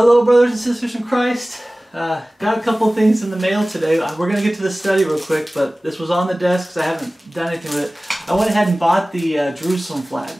Hello, brothers and sisters in Christ. Uh, got a couple things in the mail today. Uh, We're going to get to the study real quick, but this was on the desk because I haven't done anything with it. I went ahead and bought the uh, Jerusalem flag.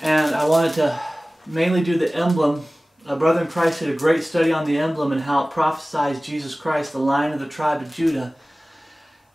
And I wanted to mainly do the emblem. A brother in Christ did a great study on the emblem and how it prophesies Jesus Christ, the lion of the tribe of Judah.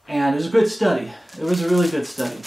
And it was a good study. It was a really good study.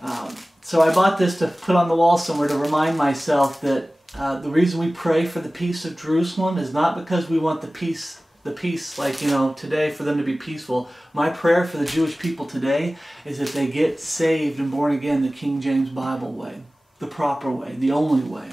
Um, so I bought this to put on the wall somewhere to remind myself that uh, the reason we pray for the peace of Jerusalem is not because we want the peace, the peace like you know today for them to be peaceful. My prayer for the Jewish people today is that they get saved and born again the King James Bible way, the proper way, the only way.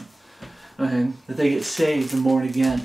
Okay, that they get saved and born again.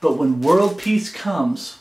But when world peace comes,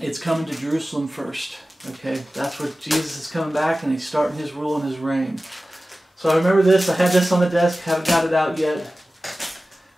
it's coming to Jerusalem first. Okay, that's where Jesus is coming back and he's starting his rule and his reign. So I remember this. I had this on the desk. Haven't got it out yet.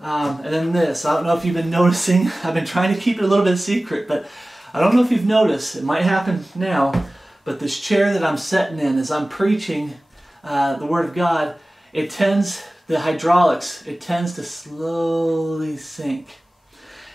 Um, and then this. I don't know if you've been noticing. I've been trying to keep it a little bit secret, but I don't know if you've noticed. It might happen now. But this chair that I'm sitting in as I'm preaching uh, the Word of God, it tends, the hydraulics, it tends to slowly sink.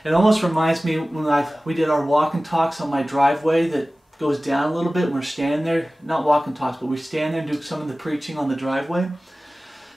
It almost reminds me when I we did our walk and talks on my driveway that goes down a little bit. And we're standing there, not walk and talks, but we stand there and do some of the preaching on the driveway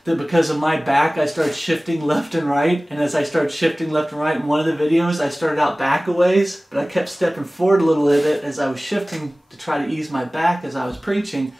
that because of my back, I started shifting left and right. And as I started shifting left and right in one of the videos, I started out back a ways, but I kept stepping forward a little bit as I was shifting to try to ease my back as I was preaching.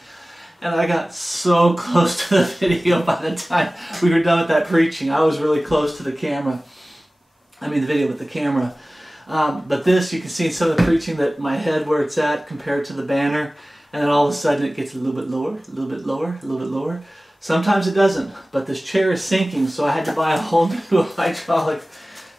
And I got so close to the video by the time we were done with that preaching. I was really close to the camera. I mean, the video with the camera. Um, but this, you can see in some of the preaching that my head where it's at compared to the banner. And then all of a sudden it gets a little bit lower, a little bit lower, a little bit lower. Sometimes it doesn't, but this chair is sinking, so I had to buy a whole new hydraulic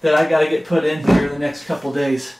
that I got to get put in here in the next couple days.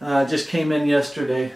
Uh, just came in yesterday.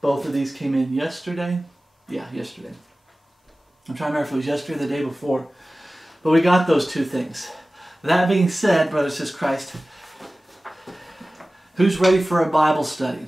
Both of these came in yesterday. Yeah, yesterday. I'm trying to remember if it was yesterday or the day before. But we got those two things. That being said, brothers and sisters, Christ, who's ready for a Bible study?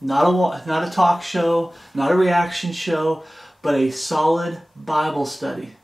Not a, not a talk show, not a reaction show, but a solid Bible study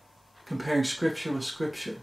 comparing Scripture with Scripture.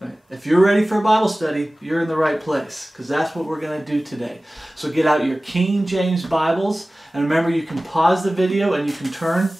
Right? If you're ready for a Bible study, you're in the right place because that's what we're going to do today. So get out your King James Bibles and remember you can pause the video and you can turn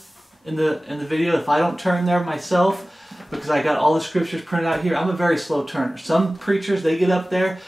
in the in the video. If I don't turn there myself because I got all the scriptures printed out here, I'm a very slow turner. Some preachers they get up there,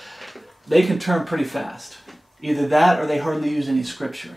they can turn pretty fast. Either that or they hardly use any scripture.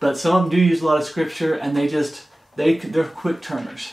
But some of them do use a lot of scripture and they just they they're quick turners.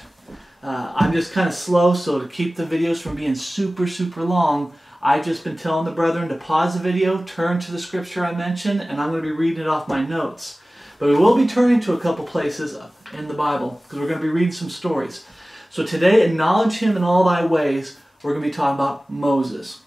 Uh, I'm just kind of slow, so to keep the videos from being super, super long, I've just been telling the brethren to pause the video, turn to the scripture I mentioned, and I'm going to be reading it off my notes. But we will be turning to a couple places in the Bible, because we're going to be reading some stories. So today, acknowledge him in all thy ways. We're going to be talking about Moses.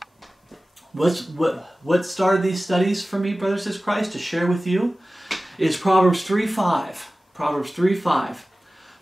What's, what, what started these studies for me, brothers in Christ, to share with you is Proverbs 3 5. Proverbs 3 5.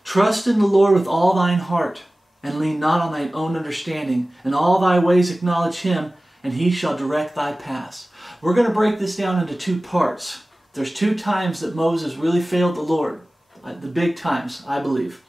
Trust in the Lord with all thine heart, and lean not on thine own understanding. In all thy ways acknowledge him, and he shall direct thy paths. We're going to break this down into two parts. There's two times that Moses really failed the Lord. Uh, the big times, I believe.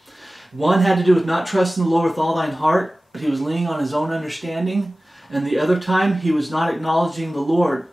One had to do with not trusting the Lord with all thine heart, but he was leaning on his own understanding. And the other time, he was not acknowledging the Lord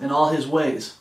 in all his ways.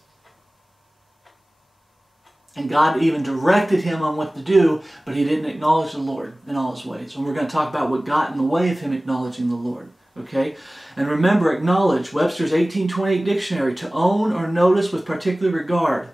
And God even directed him on what to do, but he didn't acknowledge the Lord in all his ways. And we're going to talk about what got in the way of him acknowledging the Lord. Okay? And remember, acknowledge, Webster's 1828 dictionary, to own or notice with particular regard.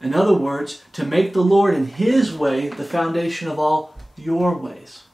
In other words, to make the Lord in his way the foundation of all your ways.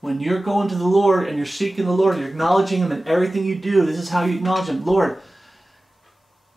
When you're going to the Lord and you're seeking the Lord, you're acknowledging him in everything you do, this is how you acknowledge him. Lord,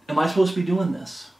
am I supposed to be doing this?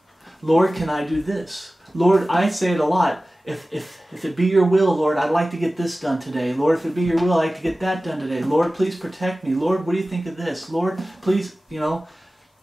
Lord, can I do this? Lord, I say it a lot. If, if, if it be your will, Lord, I'd like to get this done today. Lord, if it be your will, I'd like to get that done today. Lord, please protect me. Lord, what do you think of this? Lord, please, you know,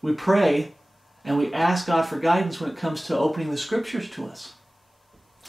we pray and we ask God for guidance when it comes to opening the scriptures to us.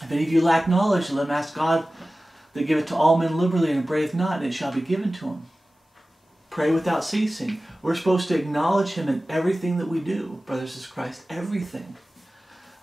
If any of you lack knowledge, let them ask God that give it to all men liberally and brave not, and it shall be given to them. Pray without ceasing. We're supposed to acknowledge Him in everything that we do, brothers in Christ, everything.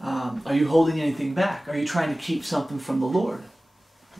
Um, are you holding anything back? Are you trying to keep something from the Lord?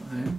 Okay.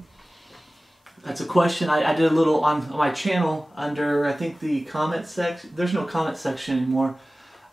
That's a question I, I did a little on, my channel under I think the comment section. There's no comment section anymore.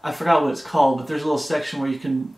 I forgot what it's called, but there's a little section where you can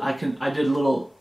I can I did a little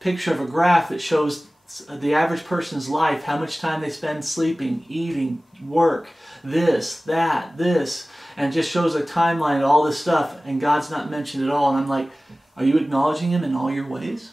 picture of a graph that shows the average person's life, how much time they spend sleeping, eating, work, this, that, this, and just shows a timeline of all this stuff, and God's not mentioned at all. And I'm like, are you acknowledging Him in all your ways?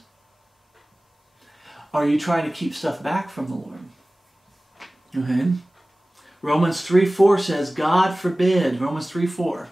Are you trying to keep stuff back from the Lord? Okay. Romans 3 4 says, God forbid. Romans 3 4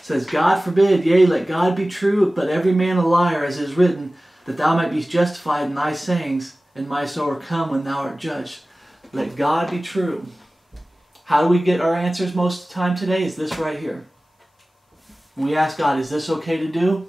says, God forbid, yea, let God be true, but every man a liar, as is written, that thou might be justified in thy sayings, and mightst overcome when thou art judged. Let God be true. How do we get our answers most of the time today? Is this right here. When we ask God, is this okay to do?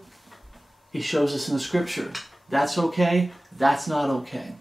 He shows us in the scripture. That's okay, that's not okay.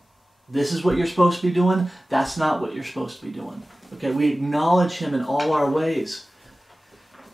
This is what you're supposed to be doing, that's not what you're supposed to be doing. Okay, we acknowledge Him in all our ways,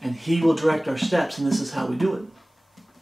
and He will direct our steps, and this is how we do it.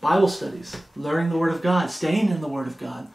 Bible studies, learning the Word of God, staying in the Word of God.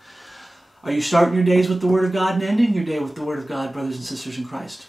Are you starting your days with the Word of God and ending your day with the Word of God, brothers and sisters in Christ?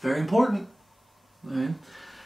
Very important. Right?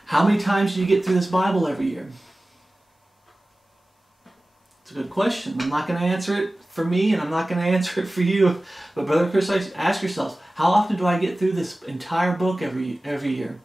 How many times do you get through this Bible every year? It's a good question. I'm not going to answer it for me, and I'm not going to answer it for you. But Brother Chris, ask yourselves, how often do I get through this entire book every every year?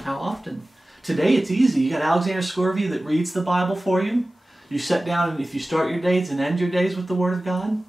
How often? Today it's easy. You got Alexander Scourby that reads the Bible for you. You sit down and if you start your days and end your days with the Word of God,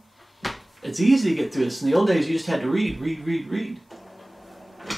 it's easy to get through this. In the old days, you just had to read, read, read, read.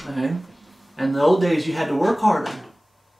Okay? And the old days, you had to work harder.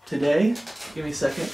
Today, give me a second.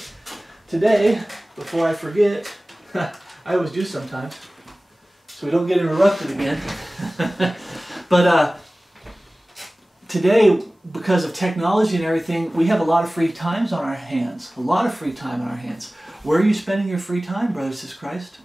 Today, before I forget, I always do sometimes, so we don't get interrupted again. but uh, today, because of technology and everything, we have a lot of free times on our hands. A lot of free time on our hands. Where are you spending your free time, brothers and Christ?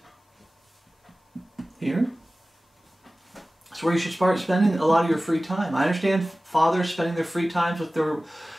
Here? That's where you should start spending a lot of your free time. I understand fathers spending their free times with their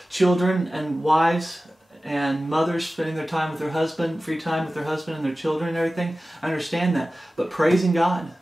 children and wives and mothers spending their time with their husband, free time with their husband and their children and everything. I understand that. But praising God.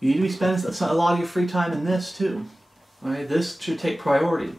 You need to be spending a lot of your free time in this too. Right? This should take priority.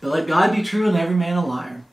But let God be true and every man a liar.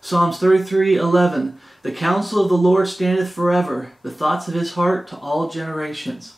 Psalms 33 11. The counsel of the Lord standeth forever, the thoughts of his heart to all generations.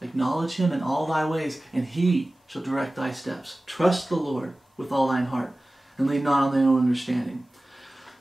Acknowledge him in all thy ways, and he shall direct thy steps. Trust the Lord with all thine heart, and lean not on their own understanding.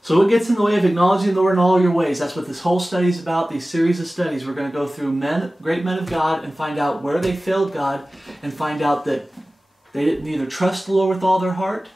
So what gets in the way of acknowledging the Lord in all your ways? That's what this whole study is about, these series of studies. We're going to go through men, great men of God and find out where they failed God and find out that they didn't either trust the Lord with all their heart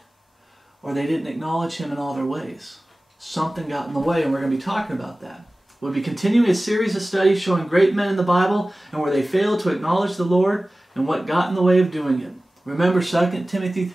or they didn't acknowledge him in all their ways. Something got in the way, and we're going to be talking about that. We'll be continuing a series of studies showing great men in the Bible and where they failed to acknowledge the Lord and what got in the way of doing it. Remember 2 Timothy,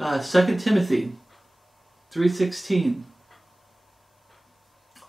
uh, 2 Timothy 3.16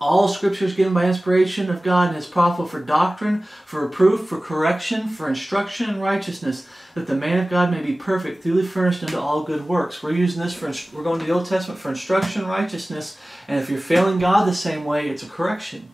all scripture is given by inspiration of God and is profitable for doctrine, for reproof, for correction, for instruction in righteousness, that the man of God may be perfect, duly furnished unto all good works. We're using this for, we're going to the Old Testament for instruction in righteousness, and if you're failing God the same way, it's a correction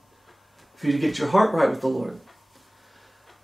for you to get your heart right with the Lord.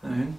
Right.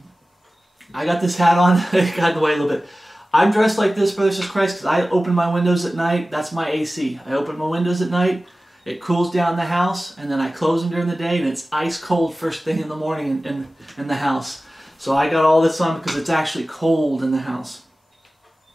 I got this hat on, it got in the way a little bit. I'm dressed like this, brothers and Christ, because I open my windows at night. That's my AC. I open my windows at night it cools down the house, and then I close them during the day, and it's ice cold first thing in the morning in, in, in the house. So I got all this on because it's actually cold in the house.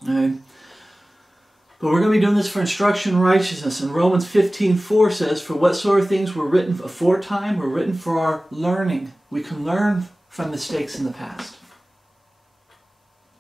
Okay. But we're going to be doing this for instruction in righteousness. And Romans 15 4 says, For whatsoever things were written aforetime were written for our learning. We can learn from mistakes in the past.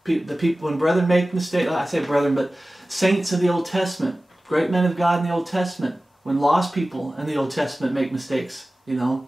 The people, when brethren make mistakes, I say brethren, but saints of the Old Testament, great men of God in the Old Testament, when lost people in the Old Testament make mistakes, you know,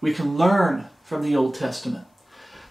we can learn from the Old Testament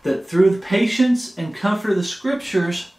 that through the patience and comfort of the Scriptures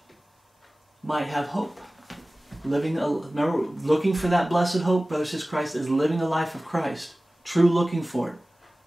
might have hope. Living, a, remember, looking for that blessed hope, brothers and Christ, is living a life of Christ. True looking for it.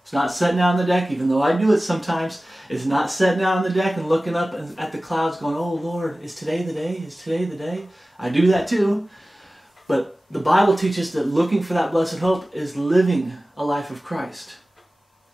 It's not sitting out on the deck, even though I do it sometimes. It's not sitting out on the deck and looking up at the clouds going, oh Lord, is today the day? Is today the day? I do that too. But the Bible teaches that looking for that blessed hope is living a life of Christ.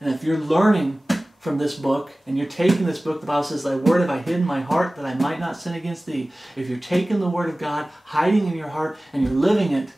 And if you're learning from this book and you're taking this book, the Bible says, Thy word have I hid in my heart that I might not sin against thee. If you're taking the word of God, hiding in your heart, and you're living it,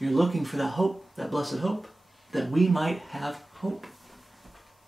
you're looking for that hope, that blessed hope, that we might have hope.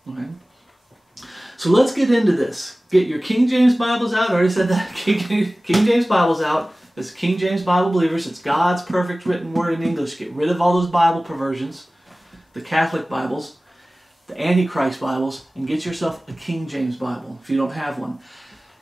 Okay? So let's get into this. Get your King James Bibles out. I already said that. King, King James Bibles out. As King James Bible believers, it's God's perfect written word in English. Get rid of all those Bible perversions, the Catholic Bibles the Antichrist Bibles and get yourself a King James Bible if you don't have one.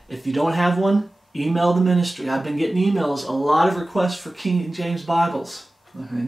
If you don't have one, email the ministry. I've been getting emails, a lot of requests for King James Bibles. Okay.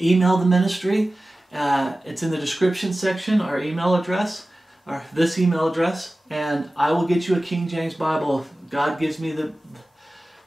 Email the ministry. Uh, it's in the description section, our email address, or this email address, and I will get you a King James Bible if God gives me the,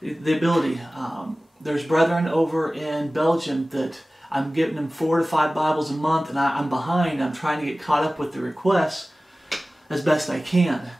the ability. Um, there's brethren over in Belgium that I'm getting them four to five Bibles a month and I, am behind. I'm trying to get caught up with the requests as best I can.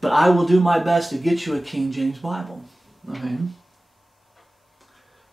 But I will do my best to get you a King James Bible. Okay?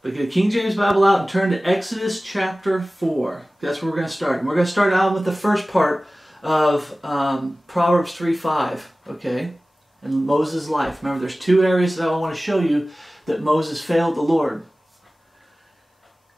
But get King James Bible out and turn to Exodus chapter 4. That's where we're going to start. And we're going to start out with the first part of um, Proverbs 3 5. Okay? And Moses' life. Remember, there's two areas that I want to show you that Moses failed the Lord.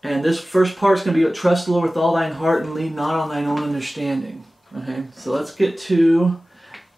And this first part is going to be trust the Lord with all thine heart and lean not on thine own understanding. Okay, so let's get to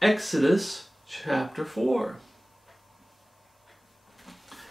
Exodus chapter 4.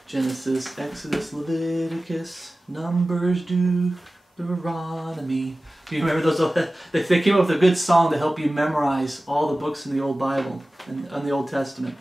Genesis, Exodus, Leviticus, Numbers, Deuteronomy. Do you remember those? They, came up with a good song to help you memorize all the books in the Old Bible and, and the Old Testament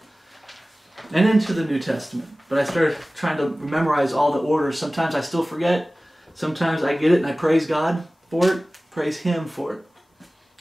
and into the New Testament. But I started trying to memorize all the orders. Sometimes I still forget. Sometimes I get it and I praise God for it, praise Him for it.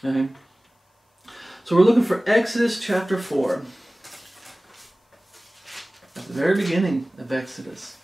Okay? So we're looking for Exodus chapter 4. At the very beginning of Exodus.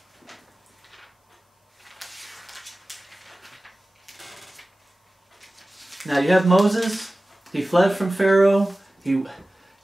Now you have Moses. He fled from Pharaoh. He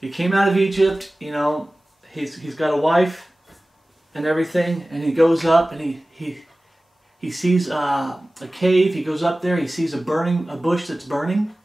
he came out of Egypt. You know, he's he's got a wife and everything, and he goes up and he he he sees uh, a cave. He goes up there. He sees a burning, a bush that's burning.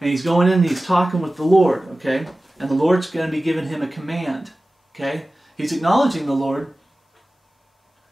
And he's going in and he's talking with the Lord, okay? And the Lord's going to be giving him a command, okay? He's acknowledging the Lord.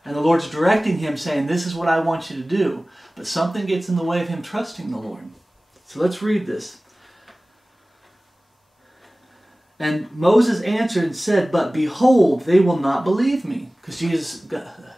And the Lord's directing him, saying, This is what I want you to do. But something gets in the way of him trusting the Lord. So let's read this. And Moses answered and said, But behold, they will not believe me. Because Jesus,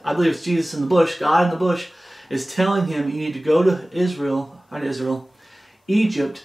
I believe it's Jesus in the bush, God in the bush, is telling him, You need to go to Israel, not Israel, Egypt,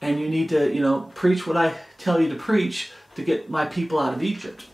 and you need to, you know, preach what I tell you to preach to get my people out of Egypt.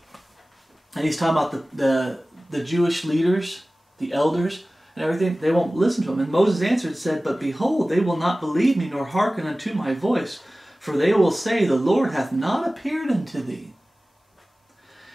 And he's talking about the, the, the Jewish leaders, the elders, and everything. They won't listen to him. And Moses answered and said, But behold, they will not believe me, nor hearken unto my voice. For they will say, The Lord hath not appeared unto thee.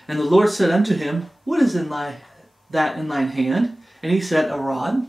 And the Lord said unto him, What is in thy that in thine hand? And he said, A rod.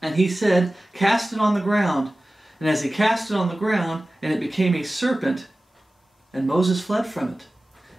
And he said, Cast it on the ground. And as he cast it on the ground, and it became a serpent, and Moses fled from it.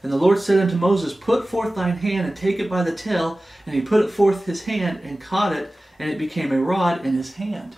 And the Lord said unto Moses, Put forth thine hand, and take it by the tail. And he put forth his hand, and caught it, and it became a rod in his hand.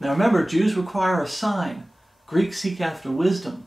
Now remember, Jews require a sign. Greeks seek after wisdom.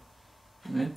Okay?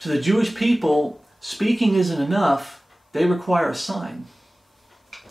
To the Jewish people, speaking isn't enough, they require a sign.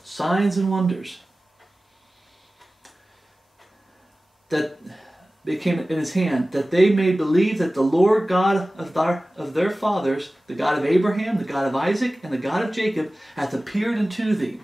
Signs and wonders. That became in his hand, that they may believe that the Lord God of their, of their fathers, the God of Abraham, the God of Isaac, and the God of Jacob, hath appeared unto thee.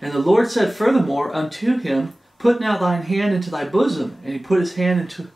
And the Lord said furthermore unto him, Put now thine hand into thy bosom. And he put his hand into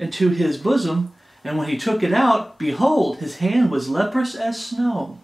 into his bosom, and when he took it out, behold, his hand was leprous as snow.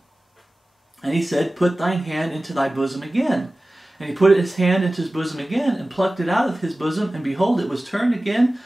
And he said, Put thine hand into thy bosom again. And he put his hand into his bosom again, and plucked it out of his bosom, and behold, it was turned again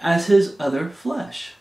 as his other flesh.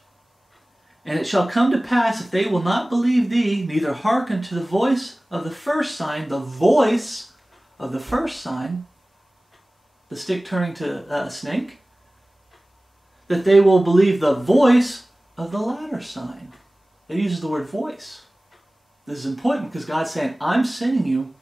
And it shall come to pass, if they will not believe thee, neither hearken to the voice of the first sign, the voice of the first sign, the stick turning to uh, a snake, that they will believe the voice of the latter sign. It uses the word voice. This is important because God's saying, I'm sending you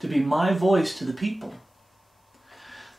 to be my voice to the people.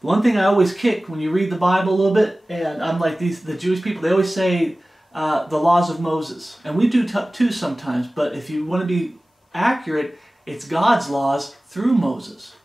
The one thing I always kick when you read the Bible a little bit, and I'm like these the Jewish people, they always say uh, the laws of Moses, and we do too sometimes. But if you want to be accurate, it's God's laws through Moses.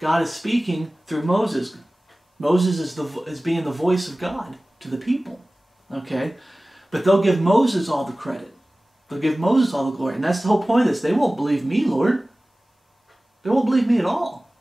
God is speaking through Moses. Moses is the is being the voice of God to the people. Okay, but they'll give Moses all the credit. They'll give Moses all the glory, and that's the whole point of this. They won't believe me, Lord. They won't believe me at all.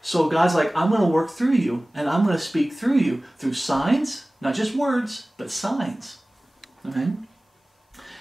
So God's like, I'm going to work through you, and I'm going to speak through you through signs, not just words, but signs. Okay?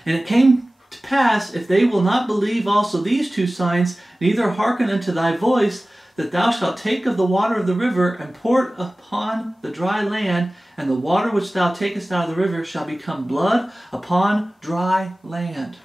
And it came to pass, if they will not believe also these two signs, neither hearken unto thy voice, that thou shalt take of the water of the river and pour it upon the dry land, and the water which thou takest out of the river shall become blood upon dry land.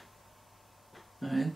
All right?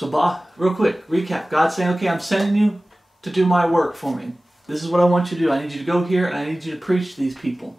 So, bah, real quick, recap. God's saying, okay, I'm sending you to do my work for me. This is what I want you to do. I need you to go here and I need you to preach to these people.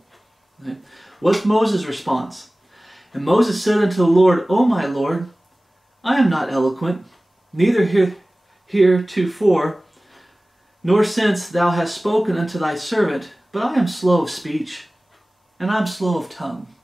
Okay? What's Moses' response? And Moses said unto the Lord, O my Lord, I am not eloquent, neither here heretofore, nor since thou hast spoken unto thy servant, but I am slow of speech, and I am slow of tongue.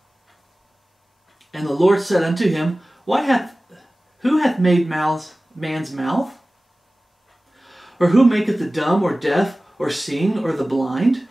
And the Lord said unto him, Why hath who hath made mouths, man's mouth? Or who maketh the dumb or deaf or seeing or the blind?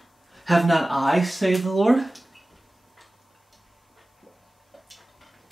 Have not I, saith the Lord?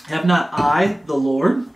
Have not I, the Lord?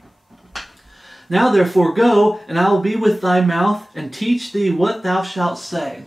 Now therefore go, and I will be with thy mouth, and teach thee what thou shalt say.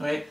Okay?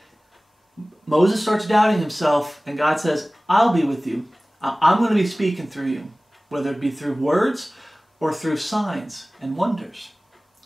Moses starts doubting himself, and God says, I'll be with you. I'm going to be speaking through you, whether it be through words or through signs and wonders.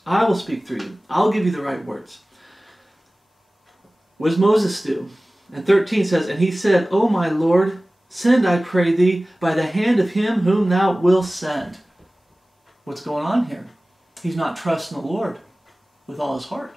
I will speak through you. I'll give you the right words. What does Moses do? And 13 says, And he said, O my Lord, send, I pray thee, by the hand of him whom thou wilt send. What's going on here? He's not trusting the Lord with all his heart.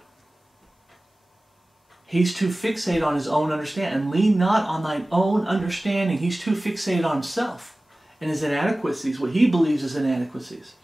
He's too fixated on his own understanding. And lean not on thine own understanding. He's too fixated on himself and his inadequacies, what he believes is inadequacies.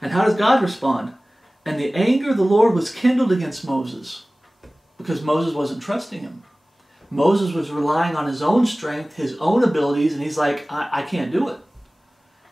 And how does God respond? And the anger of the Lord was kindled against Moses because Moses wasn't trusting him. Moses was relying on his own strength, his own abilities, and he's like, I, I can't do it.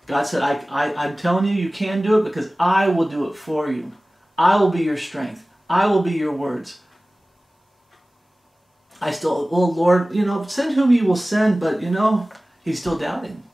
God said, I, I, I'm telling you, you can do it because I will do it for you. I will be your strength. I will be your words. I still, well, Lord, you know, send whom you will send, but, you know, he's still doubting.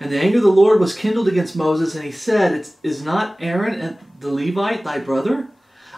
And the anger of the Lord was kindled against Moses, and he said, Is not Aaron and the Levite thy brother?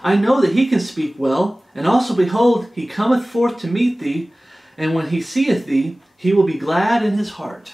I know that he can speak well, and also behold, he cometh forth to meet thee, and when he seeth thee, he will be glad in his heart.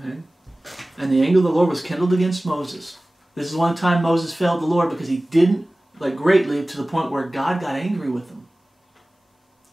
Okay. And the anger of the Lord was kindled against Moses. This is one time Moses failed the Lord because he didn't, like greatly, to the point where God got angry with him.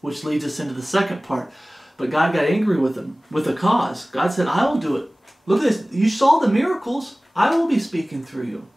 Which leads us into the second part. But God got angry with him with a cause. God said, I will do it. Look at this. You saw the miracles. I will be speaking through you.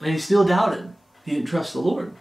And he still doubted. He didn't trust the Lord.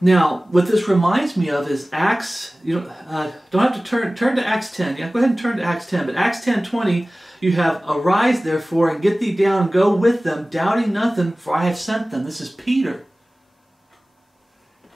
Now, what this reminds me of is Acts. You know, uh, don't have to turn turn to Acts 10. Yeah, go ahead and turn to Acts 10. But Acts 10 20, you have arise therefore and get thee down go with them, doubting nothing, for I have sent them. This is Peter.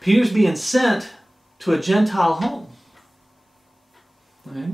Peter's being sent to a Gentile home. Okay.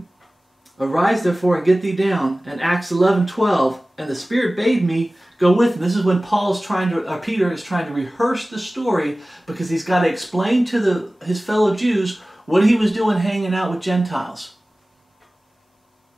Arise therefore and get thee down. And Acts 11 12, and the Spirit bade me go with him. This is when Paul is trying to, or Peter is trying to rehearse the story because he's got to explain to the, his fellow Jews what he was doing hanging out with Gentiles.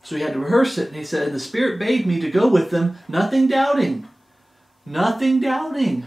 So he had to rehearse it, and he said, And the Spirit bade me to go with them, nothing doubting. Nothing doubting.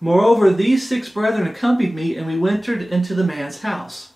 Moreover, these six brethren accompanied me, and we entered into the man's house.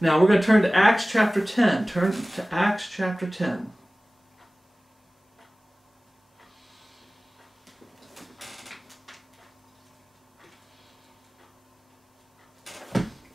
Now we're going to turn to Acts chapter 10. Turn to Acts chapter 10.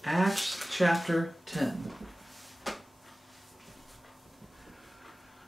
Acts chapter 10.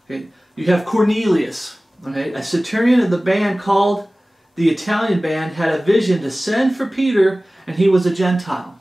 Okay, you have Cornelius, okay, a centurion of the band called the Italian band had a vision to send for Peter, and he was a Gentile.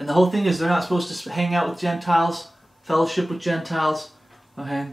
And the whole thing is they're not supposed to hang out with Gentiles, fellowship with Gentiles. Okay.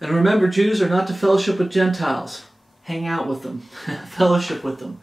And remember, Jews are not to fellowship with Gentiles. hang out with them, fellowship with them,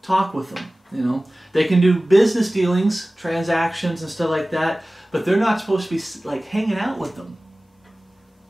talk with them. You know, they can do business dealings, transactions, and stuff like that, but they're not supposed to be like hanging out with them,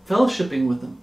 fellowshipping with them.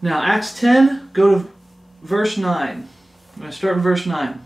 Now, Acts 10, go to verse 9. I'm going to start in verse 9.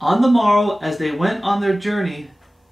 On the morrow, as they went on their journey,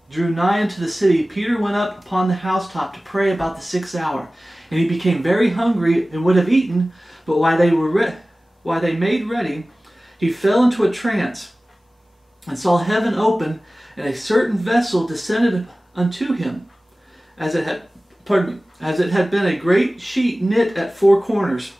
drew nigh unto the city, Peter went up upon the housetop to pray about the sixth hour. And he became very hungry and would have eaten, but while they were re- while they made ready, he fell into a trance and saw heaven open, and a certain vessel descended unto him, as it had, pardon me, as it had been a great sheet knit at four corners,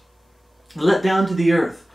let down to the earth,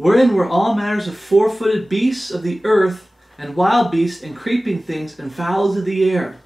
wherein were all matters of four-footed beasts of the earth, and wild beasts, and creeping things, and fowls of the air.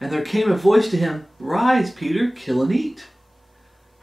And there came a voice to him, Rise, Peter, kill and eat.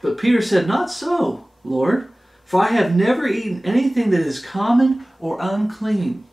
But Peter said, Not so, Lord, for I have never eaten anything that is common or unclean.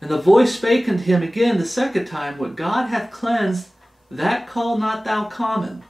And the voice spake unto him again the second time, What God hath cleansed, that call not thou common.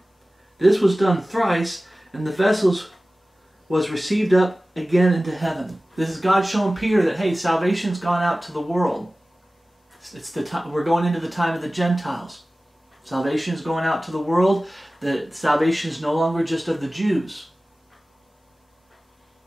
This was done thrice, and the vessels was received up again into heaven. This is God showing Peter that hey, salvation's gone out to the world. It's the time we're going into the time of the Gentiles. Salvation is going out to the world. That salvation is no longer just of the Jews.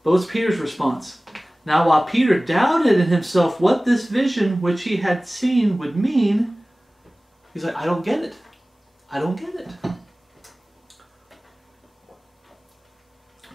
But what's Peter's response? Now, while Peter doubted in himself what this vision which he had seen would mean, he's like, I don't get it. I don't get it.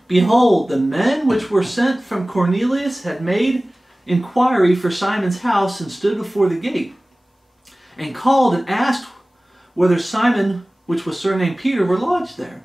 Behold, the men which were sent from Cornelius had made inquiry for Simon's house and stood before the gate, and called and asked whether Simon, which was surnamed Peter, were lodged there.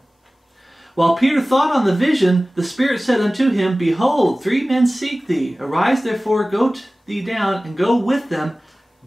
While Peter thought on the vision, the Spirit said unto him, Behold, three men seek thee. Arise therefore, go thee down, and go with them,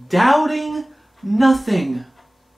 doubting nothing.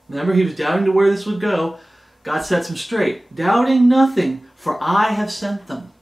Remember, he was doubting to where this would go. God sets him straight. Doubting nothing, for I have sent them.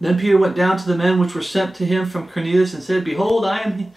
Then Peter went down to the men which were sent to him from Cornelius, and said, Behold, I am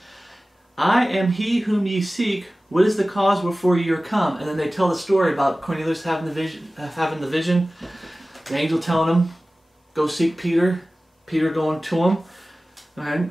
I am he whom ye seek. What is the cause wherefore ye are come? And then they tell the story about Cornelius having the vision, uh, having the vision, the angel telling him, "Go seek Peter." Peter going to him. All right.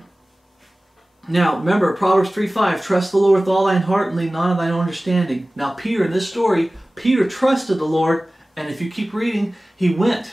Now remember Proverbs three five: Trust the Lord with all thine heart and lean not on thine own understanding. Now Peter in this story, Peter trusted the Lord, and if you keep reading, he went.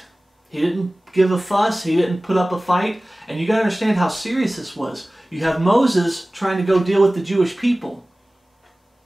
He didn't give a fuss. He didn't put up a fight. And you got to understand how serious this was. You have Moses trying to go deal with the Jewish people.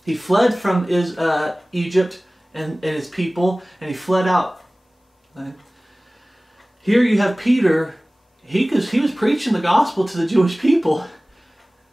He fled from his, uh, Egypt and, and his people, and he fled out. Right? Here you have Peter. He, he was preaching the gospel to the Jewish people.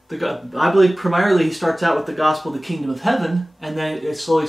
The, I believe primarily he starts out with the gospel of the kingdom of heaven, and then it slowly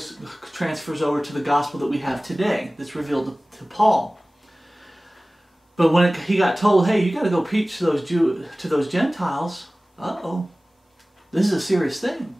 transfers over to the gospel that we have today that's revealed to, to Paul. But when it, he got told, "Hey, you got to go preach to those Jew to those Gentiles," uh oh, this is a serious thing.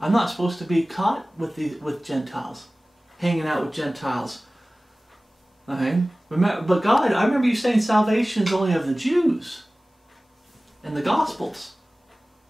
I'm not supposed to be caught with the with Gentiles, hanging out with Gentiles. Okay, remember, but God, I remember you saying salvation is only of the Jews, and the Gospels,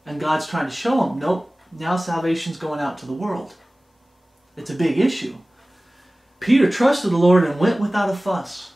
and God's trying to show them, nope. Now salvation's going out to the world. It's a big issue. Peter trusted the Lord and went without a fuss.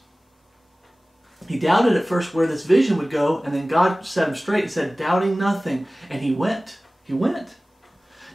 He doubted at first where this vision would go, and then God set him straight and said, doubting nothing. And he went. He went.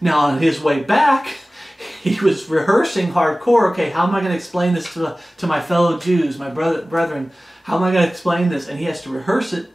Now, on his way back, he was rehearsing hardcore. Okay, how am I going to explain this to, to my fellow Jews, my brother, brethren? How am I going to explain this? And he has to rehearse it,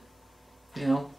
you know.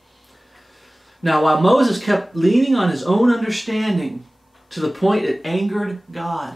Now, while Moses kept leaning on his own understanding to the point it angered God,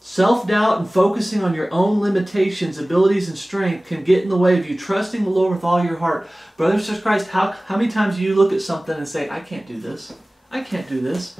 self doubt and focusing on your own limitations, abilities, and strength can get in the way of you trusting the Lord with all your heart. Brothers and Christ, how, how many times do you look at something and say, I can't do this? I can't do this.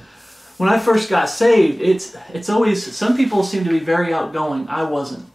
When I first got saved, it's it's always some people seem to be very outgoing. I wasn't.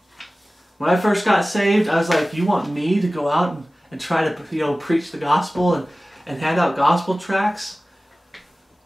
When I first got saved, I was like, you want me to go out and, and try to you know preach the gospel and, and hand out gospel tracts?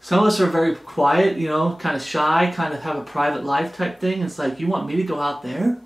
Some of us are very quiet, you know, kind of shy, kind of have a private life type thing. It's like, you want me to go out there?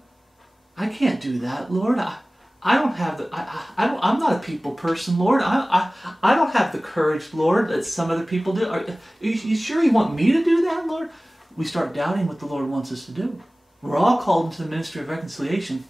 I can't do that, Lord. I, I don't have the, I, I don't, I'm not a people person, Lord. I, I, I don't have the courage, Lord, that some other people do. Are, are you, you sure you want me to do that, Lord? We start doubting what the Lord wants us to do. We're all called into the ministry of reconciliation.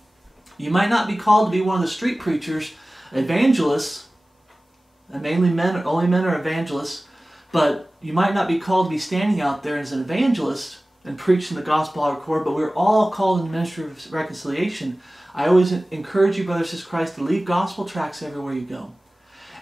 You might not be called to be one of the street preachers Evangelists, and mainly men, only men are evangelists, but you might not be called to be standing out there as an evangelist and preaching the gospel hardcore, but we're all called in the ministry of reconciliation. I always encourage you, brothers and sisters Christ, to leave gospel tracts everywhere you go.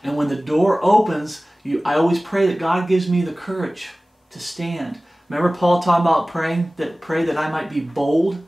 And when the door opens, you, I always pray that God gives me the courage to stand. Remember Paul talking about praying that pray that I might be bold,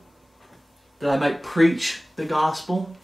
that I might preach the gospel.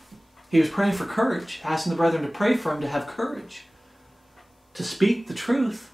He was praying for courage, asking the brethren to pray for him to have courage, to speak the truth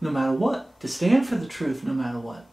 no matter what, to stand for the truth no matter what.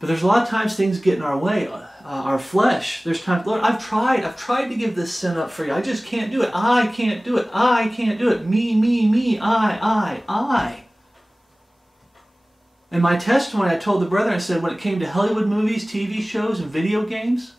But there's a lot of times things get in our way, uh, our flesh. There's times, Lord, I've tried, I've tried to give this sin up for you. I just can't do it. I can't do it. I can't do it. Me, me, me, I, I, I. In my testimony, I told the brethren, I said, when it came to Hollywood movies, TV shows, and video games,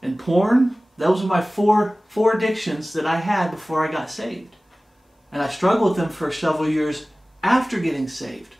and porn, those were my four, four addictions that I had before I got saved. And I struggled with them for several years after getting saved.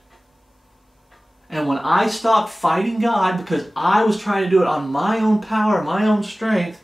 And when I stopped fighting God because I was trying to do it on my own power, my own strength,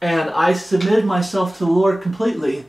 and I submitted myself to the Lord completely,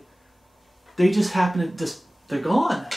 they just happened to just, they're gone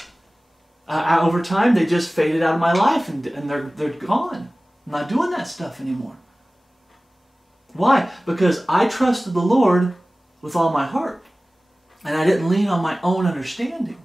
uh, over time they just faded out of my life and, and they're, they're gone. I'm not doing that stuff anymore. Why? Because I trusted the Lord with all my heart. And I didn't lean on my own understanding.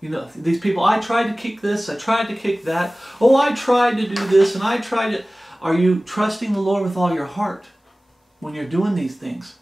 You know, these people, I tried to kick this, I tried to kick that. Oh, I tried to do this, and I tried to. Are you trusting the Lord with all your heart when you're doing these things?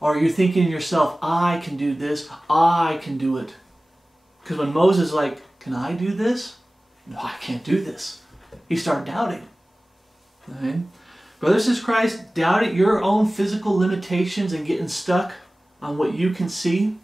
Or are you thinking to yourself, I can do this, I can do it? Because when Moses like, can I do this? No, I can't do this. He started doubting. Okay? Brothers in Christ, doubting your own physical limitations and getting stuck on what you can see.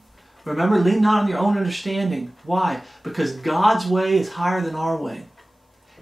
Remember, lean not on your own understanding. Why? Because God's way is higher than our way.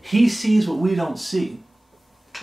He sees what we don't see.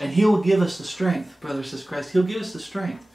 And He will give us the strength, brother, says Christ. He'll give us the strength.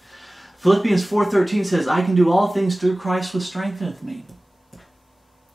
Philippians 4.13 says, I can do all things through Christ which strengtheneth me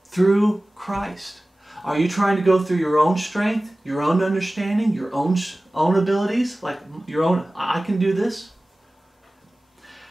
through Christ. Are you trying to go through your own strength, your own understanding, your own own abilities, like your own I can do this?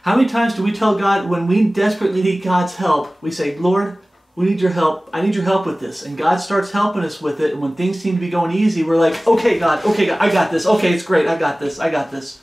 How many times do we tell God when we desperately need God's help, we say, "Lord, we need your help. I need your help with this." And God starts helping us with it, and when things seem to be going easy, we're like, "Okay, God, okay, God, I got this. Okay, it's great. I got this. I got this."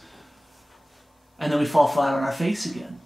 And then we fall flat on our face again.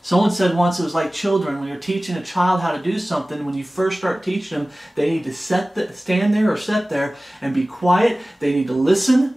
Someone said once it was like children. When you're teaching a child how to do something, when you first start teaching them, they need to set the, stand there or sit there and be quiet. They need to listen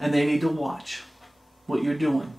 and they need to watch what you're doing.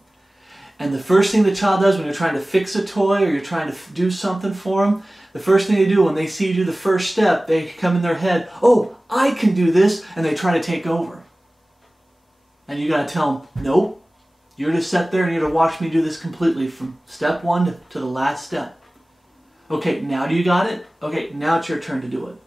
And the first thing the child does when you're trying to fix a toy or you're trying to do something for them, the first thing they do when they see you do the first step, they come in their head, oh, I can do this, and they try to take over. And you got to tell them, nope, you're to sit there and you're to watch me do this completely from step one to the last step. Okay, now do you got it? Okay, now it's your turn to do it.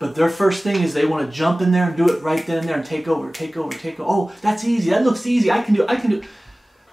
But their first thing is they want to jump in there and do it right then and there and take over, take over, take over. Oh, that's easy. That looks easy. I can do it. I can do it.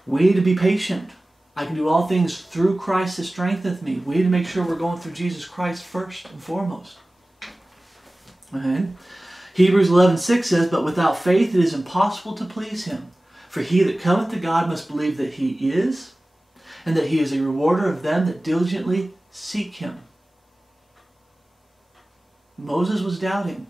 We need to be patient. I can do all things through Christ that strengtheneth me. We need to make sure we're going through Jesus Christ first and foremost. Okay. Hebrews 11, 6 says, But without faith it is impossible to please him. For he that cometh to God must believe that he is, and that he is a rewarder of them that diligently seek him. Moses was doubting.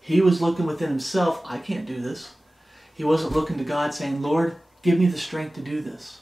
He was looking within himself, I can't do this. He wasn't looking to God saying, Lord, give me the strength to do this.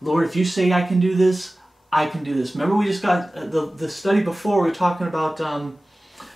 Lord, if you say I can do this, I can do this. Remember we just got uh, the, the study before, we were talking about um,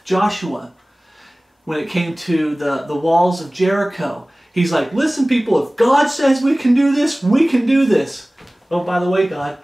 Joshua when it came to the, the walls of Jericho. He's like, listen, people, if God says we can do this, we can do this. Oh, by the way, God,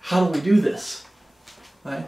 how do we do this? Right?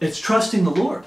It's trusting the Lord.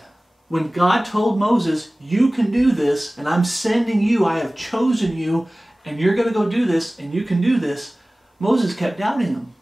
When God told Moses, you can do this, and I'm sending you, I have chosen you, and you're going to go do this, and you can do this, Moses kept doubting him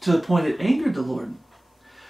to the point it angered the Lord.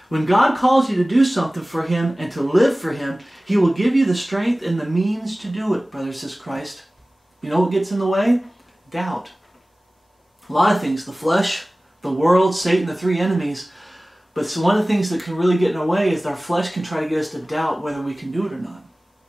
When God calls you to do something for Him and to live for Him, He will give you the strength and the means to do it, brother, says Christ. You know what gets in the way? Doubt. A lot of things. The flesh, the world, Satan, the three enemies. But so one of the things that can really get in our way is our flesh can try to get us to doubt whether we can do it or not.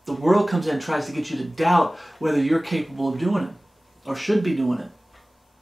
The world comes in and tries to get you to doubt whether you're capable of doing it or should be doing it.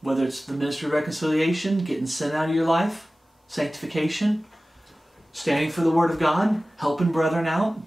Whether it's the ministry of reconciliation, getting sin out of your life, sanctification, standing for the Word of God, helping brethren out.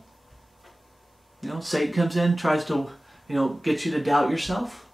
You know, Satan comes in, tries to, you know, get you to doubt yourself.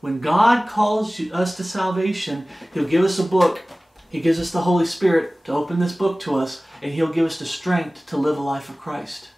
When God calls us to salvation, He'll give us a book. He gives us the Holy Spirit to open this book to us, and He'll give us the strength to live a life of Christ,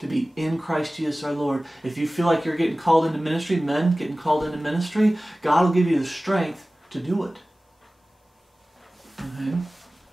to be in Christ Jesus our Lord. If you feel like you're getting called into ministry, men getting called into ministry, God will give you the strength to do it. Okay?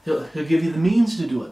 He'll, he'll give you the means to do it.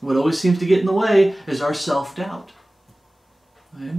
What always seems to get in the way is our self doubt. Okay?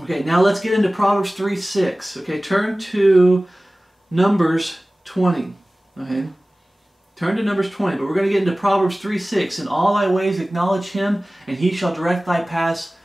Okay, now let's get into Proverbs 3 6. Okay, turn to Numbers 20. Okay? Turn to Numbers 20, but we're going to get into Proverbs 3 6. In all thy ways acknowledge him, and he shall direct thy paths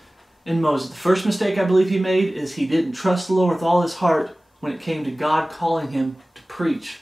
in Moses. The first mistake I believe he made is he didn't trust the Lord with all his heart when it came to God calling him to preach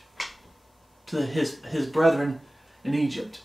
to his, his brethren in Egypt.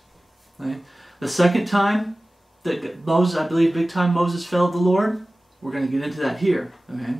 Right? The second time that Moses, I believe, big time Moses failed the Lord, we're going to get into that here. Okay?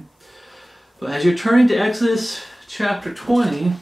But as you're turning to Exodus chapter 20,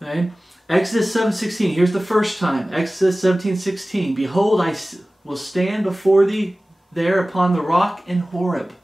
okay, Exodus 7.16, here's the first time. Exodus 17.16, Behold, I will stand before thee there upon the rock in Horeb.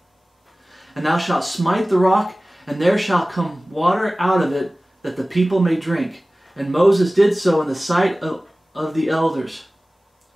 And thou shalt smite the rock, and there shall come water out of it, that the people may drink. And Moses did so in the sight of, of the elders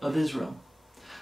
of Israel.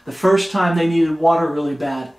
The first time they needed water really bad,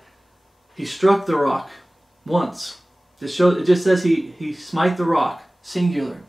he struck the rock once. It, shows, it just says he, he smite the rock, singular,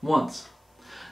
once.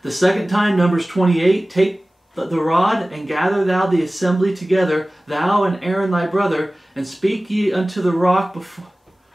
The second time, Numbers 28, take the rod and gather thou the assembly together, thou and Aaron thy brother, and speak ye unto the rock before,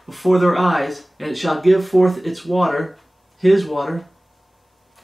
before their eyes, and it shall give forth its water, his water,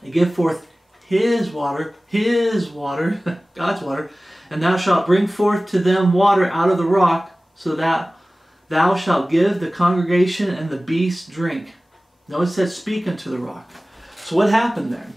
and give forth his water, his water, God's water, and thou shalt bring forth to them water out of the rock, so that thou shalt give the congregation and the beasts drink. Notice that speak unto the rock. So what happened there?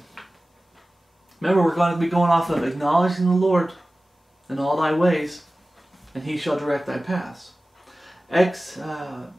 Remember, we're going to be going off of acknowledging the Lord in all thy ways, and he shall direct thy paths. X, uh,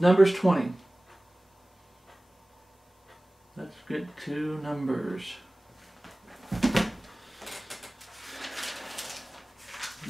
Numbers 20. Let's get to Numbers.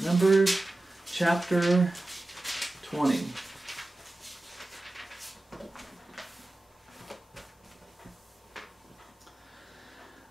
Numbers chapter 20.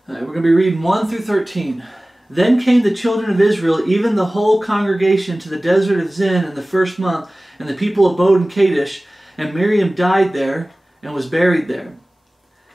We're going to be reading 1 through 13. Then came the children of Israel, even the whole congregation, to the desert of Zin in the first month, and the people abode in Kadesh. And Miriam died there and was buried there.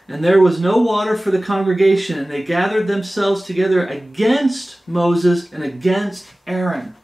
And there was no water for the congregation, and they gathered themselves together against Moses and against Aaron.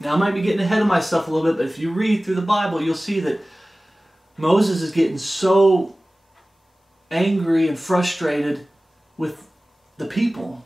Now, I might be getting ahead of myself a little bit, but if you read through the Bible, you'll see that Moses is getting so angry and frustrated with the people.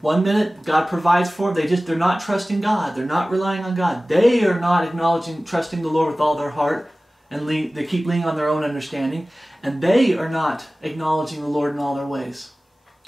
One minute God provides for them, they just they're not trusting God. They're not relying on God. They are not acknowledging, trusting the Lord with all their heart, and lean, they keep leaning on their own understanding. And they are not acknowledging the Lord in all their ways,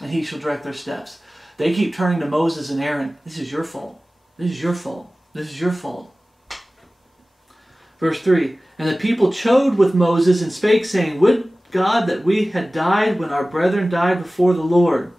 and He shall direct their steps. They keep turning to Moses and Aaron. This is your fault. This is your fault. This is your fault. Verse 3 And the people chode with Moses and spake, saying, Would God that we had died when our brethren died before the Lord.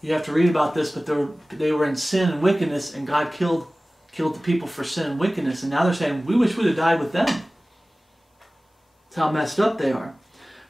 You have to read about this, but they were, they were in sin and wickedness, and God killed, killed the people for sin and wickedness. And now they're saying, We wish we'd have died with them. That's how messed up they are.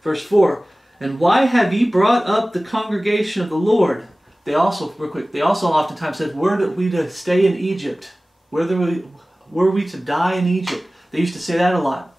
Verse 4 And why have ye brought up the congregation of the Lord? They also, real quick, they also oftentimes said, Were we to stay in Egypt? Where were, we, were we to die in Egypt? They used to say that a lot.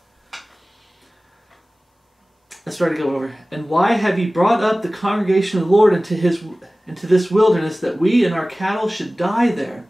Let's try to go over. And why have ye brought up the congregation of the Lord into his into this wilderness that we and our cattle should die there?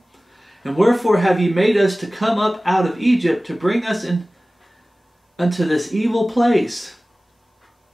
And wherefore have ye made us to come up out of Egypt to bring us in unto this evil place?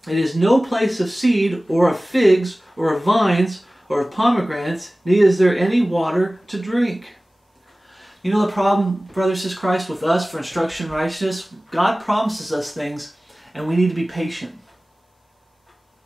It is no place of seed, or of figs, or of vines, or of pomegranates, neither is there any water to drink. You know the problem, brothers says Christ, with us for instruction righteousness? God promises us things, and we need to be patient.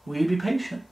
We need to be patient.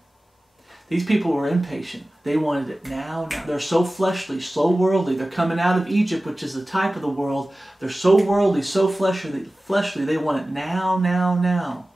These people were impatient. They wanted it now, now. They're so fleshly, so worldly. They're coming out of Egypt, which is the type of the world. They're so worldly, so fleshly, fleshly. They want it now, now, now.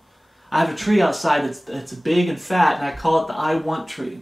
I have a tree outside that's, that's big and fat, and I call it the I want tree.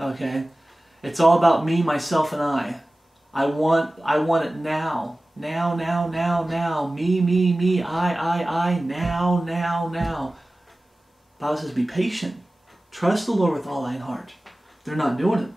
Okay? It's all about me, myself, and I. I want I want it now. Now, now, now, now. Me, me, me, I, I, I. Now, now, now. Bible says be patient. Trust the Lord with all thine heart. They're not doing it.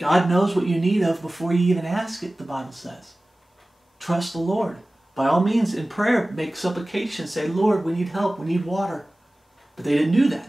God knows what you need of before you even ask it, the Bible says. Trust the Lord. By all means, in prayer, make supplication. Say, Lord, we need help. We need water. But they didn't do that.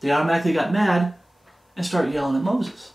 They automatically got mad and started yelling at Moses.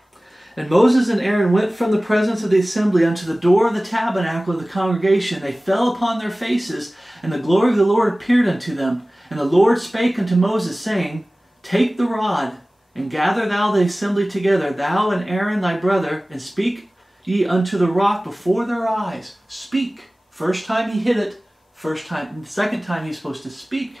And Moses and Aaron went from the presence of the assembly unto the door of the tabernacle of the congregation. They fell upon their faces, and the glory of the Lord appeared unto them. And the Lord spake unto Moses, saying, Take the rod, and gather thou the assembly together, thou and Aaron thy brother, and speak ye unto the rock before their eyes. Speak. First time he hit it, first time, second time he's supposed to speak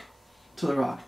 to the rock.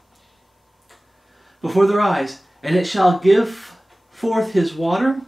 Before their eyes. And it shall give forth his water,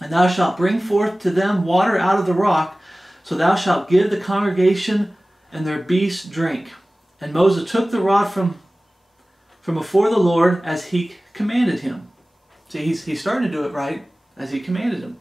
and thou shalt bring forth to them water out of the rock, so thou shalt give the congregation and their beasts drink. And Moses took the rod from, from before the Lord as he commanded him. See, he's, he's starting to do it right as he commanded him.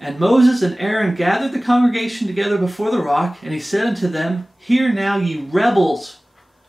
And Moses and Aaron gathered the congregation together before the rock, and he said unto them, Hear now, ye rebels,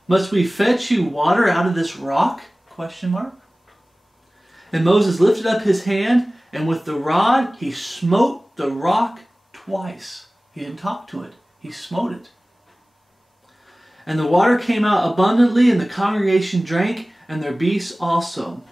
must we fetch you water out of this rock? Question mark. And Moses lifted up his hand, and with the rod he smote the rock twice. He didn't talk to it, he smote it. And the water came out abundantly, and the congregation drank, and their beasts also.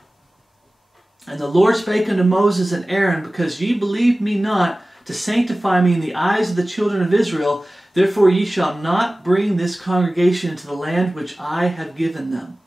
And the Lord spake unto Moses and Aaron, Because ye believed me not to sanctify me in the eyes of the children of Israel, therefore ye shall not bring this congregation into the land which I have given them.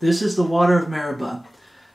This is the water of Meribah,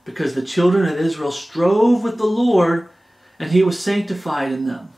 because the children of Israel strove with the Lord, and he was sanctified in them.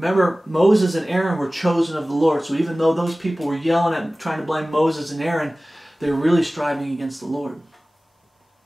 Remember, Moses and Aaron were chosen of the Lord. So even though those people were yelling at trying to blame Moses and Aaron, they were really striving against the Lord.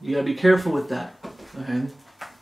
You got to be careful with that. Okay?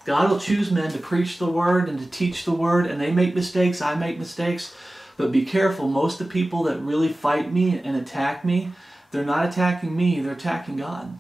God will choose men to preach the word and to teach the word, and they make mistakes. I make mistakes. But be careful. Most of the people that really fight me and attack me, they're not attacking me, they're attacking God.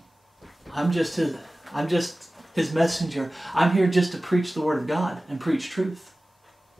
I'm just his I'm just his messenger. I'm here just to preach the word of God and preach truth.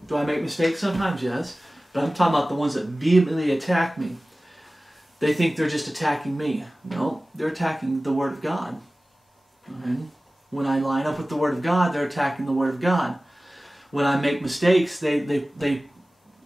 Do I make mistakes sometimes? Yes. But I'm talking about the ones that vehemently attack me. They think they're just attacking me. No, they're attacking the Word of God. Okay? When I line up with the Word of God, they're attacking the Word of God. When I make mistakes, they, they, they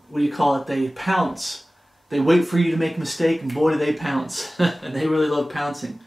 what do you call it? They pounce. They wait for you to make a mistake, and boy, do they pounce. and they really love pouncing.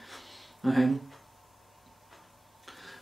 Okay?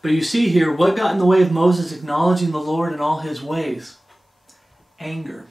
But you see here, what got in the way of Moses acknowledging the Lord in all his ways? Anger.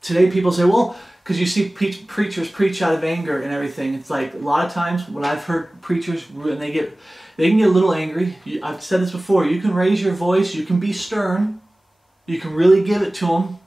Today people say, well, because you see pre- preachers preach out of anger and everything. It's like a lot of times when I've heard preachers when they get they can get a little angry. I've said this before. You can raise your voice. You can be stern. You can really give it to them.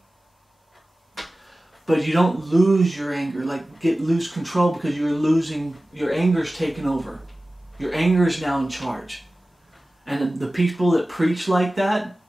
But you don't lose your anger, like get lose control because you're losing your anger's taken over. Your anger is now in charge. And the people that preach like that,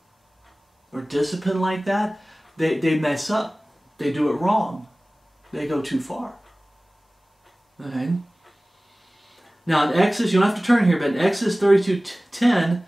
or discipline like that, they, they mess up. They do it wrong. They go too far. Okay? Now in Exodus, you don't have to turn here, but in Exodus 32 10,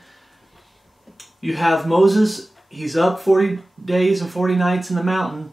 you have Moses, he's up 40 days and 40 nights in the mountain.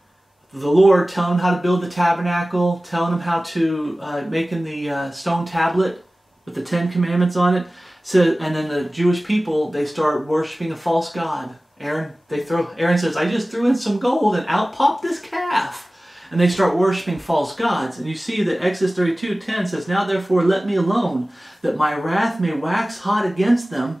The Lord telling him how to build the tabernacle, telling him how to uh, making the uh, stone tablet with the Ten Commandments on it. So, and then the Jewish people, they start worshiping a false god. Aaron, they throw, Aaron says, I just threw in some gold and out popped this calf. And they start worshiping false gods. And you see that Exodus 32 10 says, Now therefore let me alone, that my wrath may wax hot against them,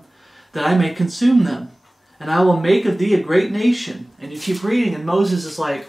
that I may consume them. And I will make of thee a great nation. And you keep reading, and Moses is like,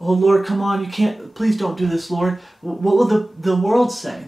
Oh Lord, come on, you can't, please don't do this, Lord. What will the, the world say?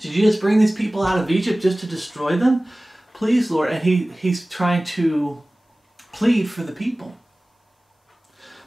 Did you just bring these people out of Egypt just to destroy them? Please, Lord. And he, he's trying to plead for the people.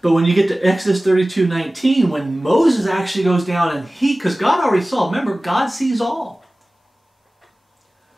But when you get to Exodus 32 19, when Moses actually goes down and he, because God already saw, remember, God sees all.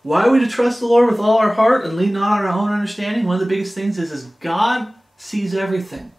Why are we to trust the Lord with all our heart and lean not on our own understanding? One of the biggest things is, is God sees everything.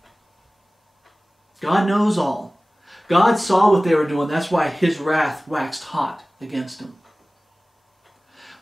God knows all. God saw what they were doing. That's why his wrath waxed hot against them.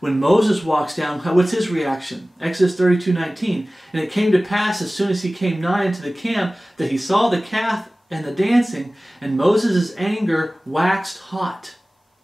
When Moses walks down, what's his reaction? Exodus 32 19. And it came to pass as soon as he came nigh into the camp that he saw the calf and the dancing, and Moses' anger waxed hot.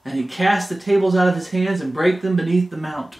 And he cast the tables out of his hands and brake them beneath the mount.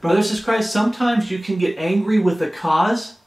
Brothers in Christ, sometimes you can get angry with a cause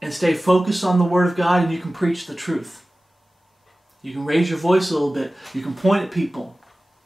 and stay focused on the Word of God and you can preach the truth. You can raise your voice a little bit. You can point at people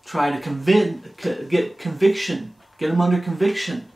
try to convince, get conviction, get them under conviction.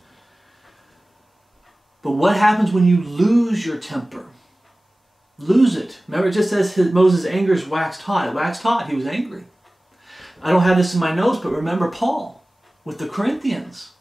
But what happens when you lose your temper? Lose it. Remember, it just says his, Moses' anger is waxed hot. It waxed hot. He was angry. I don't have this in my notes, but remember Paul with the Corinthians.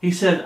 He said,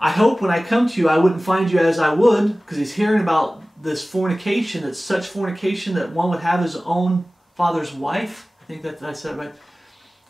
I hope when I come to you, I wouldn't find you as I would, because he's hearing about this fornication. It's such fornication that one would have his own father's wife. I think that I said right.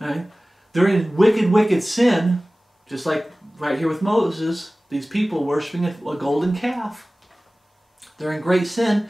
Right? They're in wicked, wicked sin, just like right here with Moses, these people worshiping a, a golden calf. They're in great sin,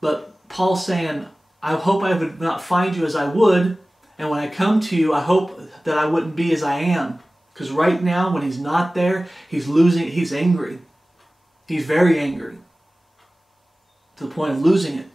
but Paul's saying, I hope I would not find you as I would, and when I come to you, I hope that I wouldn't be as I am. Because right now, when he's not there, he's losing, he's angry. He's very angry. To the point of losing it.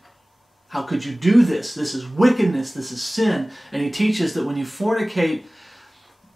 How could you do this? This is wickedness. This is sin. And he teaches that when you fornicate,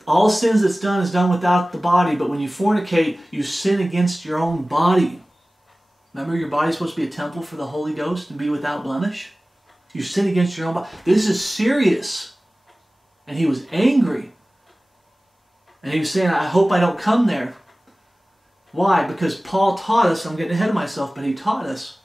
all sins that's done is done without the body, but when you fornicate, you sin against your own body. Remember, your body's supposed to be a temple for the Holy Ghost and be without blemish? You sin against your own body. This is serious. And he was angry. And he was saying, I hope I don't come there. Why? Because Paul taught us, I'm getting ahead of myself, but he taught us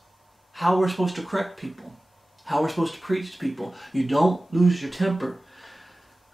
how we're supposed to correct people how we're supposed to preach to people. You don't lose your temper.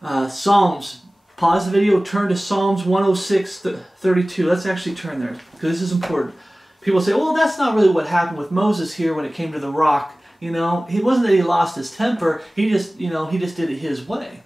Uh, Psalms. Pause the video, turn to Psalms 106, 32. Let's actually turn there because this is important. People say, well, that's not really what happened with Moses here when it came to the rock. You know, he wasn't that he lost his temper. He just, you know, he just did it his way.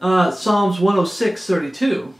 Uh, Psalms 106, 32.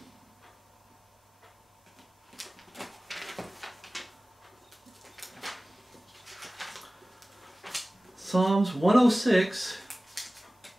Psalms 106,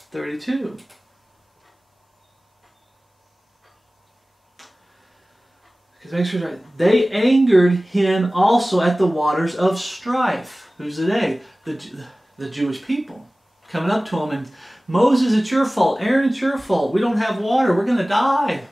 32. Because make sure right. They angered him also at the waters of strife. Who's the they? The, the Jewish people. Coming up to him and Moses, it's your fault. Aaron, it's your fault. We don't have water. We're going to die.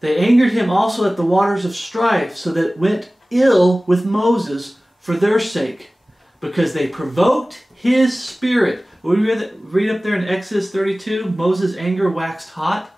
They angered him also at the waters of strife, so that it went ill with Moses for their sake because they provoked his spirit. We read, read up there in Exodus 32, Moses' anger waxed hot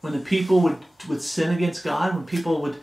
when the people would, would sin against God, when people would,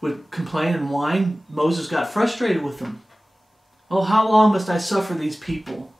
would complain and whine. Moses got frustrated with them. Oh, how long must I suffer these people?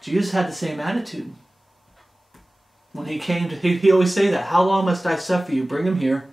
Jesus had the same attitude. When he came to, he, he always say that. How long must I suffer you? Bring him here.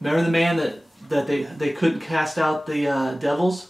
Remember the man that, that they, they couldn't cast out the uh, devils?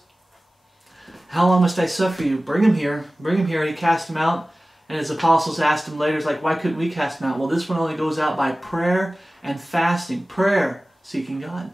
How long must I suffer you? Bring him here. Bring him here. And he cast him out. And his apostles asked him later, it's like, why couldn't we cast him out? Well, this one only goes out by prayer and fasting. Prayer, seeking God.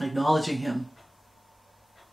Acknowledging him.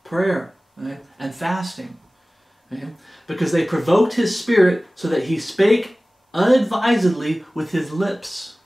Prayer right? and fasting. Okay? Because they provoked his spirit so that he spake unadvisedly with his lips.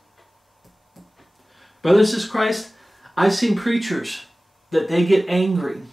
Brothers in Christ, I've seen preachers that they get angry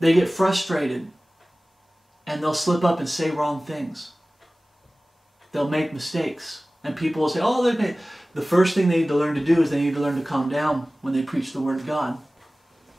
they get frustrated and they'll slip up and say wrong things. They'll make mistakes. And people will say, oh, they the first thing they need to learn to do is they need to learn to calm down when they preach the Word of God.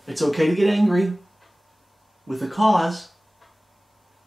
It's okay to get angry with a cause,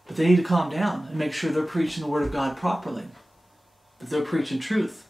but they need to calm down and make sure they're preaching the Word of God properly, that they're preaching truth.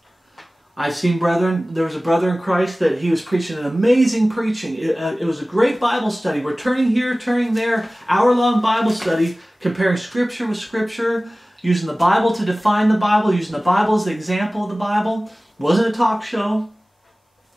I've seen brethren, there was a brother in Christ that he was preaching an amazing preaching. It, uh, it was a great Bible study. We're turning here, turning there, hour long Bible study, comparing Scripture with Scripture, using the Bible to define the Bible, using the Bible as the example of the Bible. It wasn't a talk show.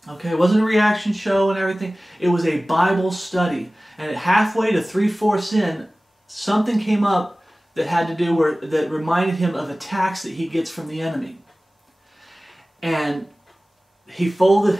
Okay, it wasn't a reaction show and everything. It was a Bible study. And halfway to three fourths in, something came up that had to do where that reminded him of attacks that he gets from the enemy. And he folded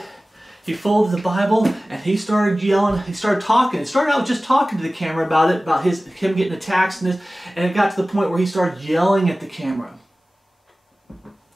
he folded the Bible and he started yelling. He started talking. It started out just talking to the camera about it, about his him getting attacks and this, and it got to the point where he started yelling at the camera.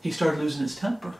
He started losing his temper.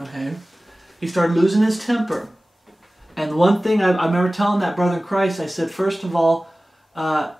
Okay, he started losing his temper. And one thing I, I remember telling that brother in Christ, I said, first of all, uh,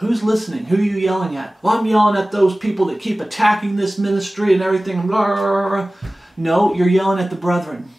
who's listening? Who are you yelling at? Well, I'm yelling at those people that keep attacking this ministry and everything. No, you're yelling at the brethren.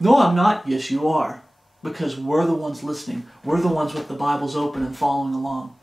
No, I'm not. Yes, you are. Because we're the ones listening. We're the ones with the Bibles open and following along.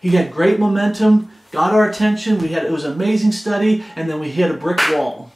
He had great momentum, got our attention. We had it was an amazing study, and then we hit a brick wall.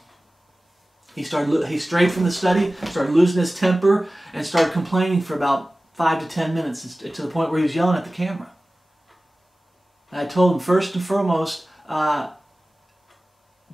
He started he strayed from the study, started losing his temper, and started complaining for about five to ten minutes to the point where he was yelling at the camera. And I told him first and foremost, uh,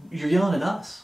you're yelling at us.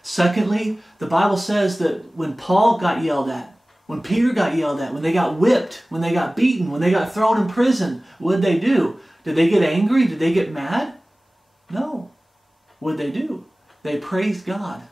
Secondly, the Bible says that when Paul got yelled at, when Peter got yelled at, when they got whipped, when they got beaten, when they got thrown in prison, what did they do? Did they get angry? Did they get mad? No. What did they do? They praised God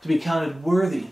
to be counted worthy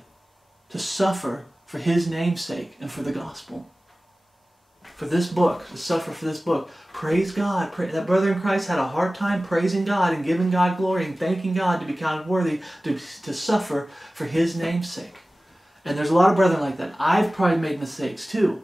to suffer for his namesake and for the gospel for this book, to suffer for this book. Praise God. Pray, that brother in Christ had a hard time praising God and giving God glory and thanking God to be counted worthy to, to suffer for his name's sake. And there's a lot of brethren like that. I've probably made mistakes too.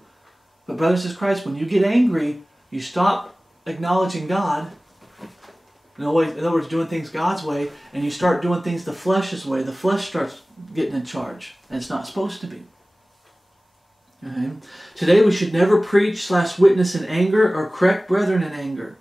But brothers in Christ, when you get angry, you stop acknowledging God. In other words, doing things God's way, and you start doing things the flesh's way. The flesh starts getting in charge, and it's not supposed to be. Okay. Today we should never preach slash witness in anger or correct brethren in anger.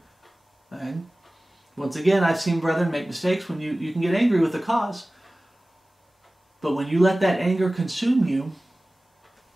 Okay. Once again, I've seen brethren make mistakes when you, you can get angry with the cause. But when you let that anger consume you,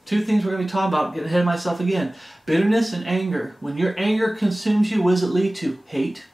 two things we're going to be talking about, getting ahead of myself again. Bitterness and anger. When your anger consumes you, what does it lead to? Hate.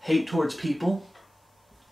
Hate towards people.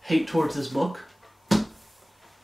Hate towards this book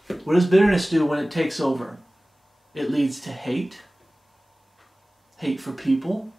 what does bitterness do when it takes over? It leads to hate. Hate for people,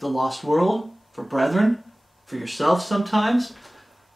the lost world, for brethren, for yourself sometimes,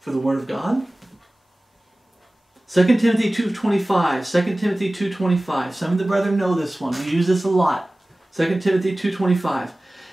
for the Word of God. 2 Timothy 2.25, 2 Timothy 2.25. Some of the brethren know this one. We use this a lot. 2 Timothy 2.25.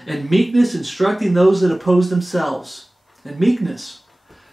And meekness instructing those that oppose themselves. And meekness.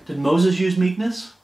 Did Moses use meekness?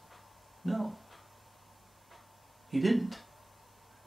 No. He didn't.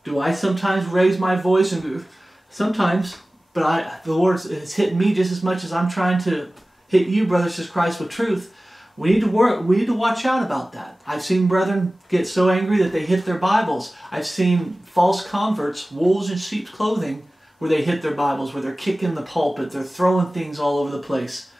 Do I sometimes raise my voice and sometimes, but I the Lord is hitting me just as much as I'm trying to hit you, brothers of Christ, with truth. We need to work. We need to watch out about that. I've seen brethren get so angry that they hit their Bibles. I've seen false converts, wolves in sheep's clothing, where they hit their Bibles, where they're kicking the pulpit, they're throwing things all over the place,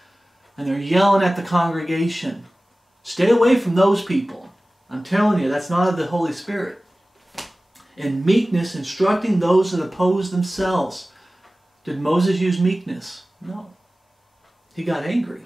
and they're yelling at the congregation. Stay away from those people. I'm telling you, that's not of the Holy Spirit and meekness, instructing those that oppose themselves. Did Moses use meekness? No. He got angry.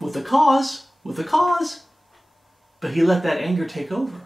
With a cause, with a cause. But he let that anger take over.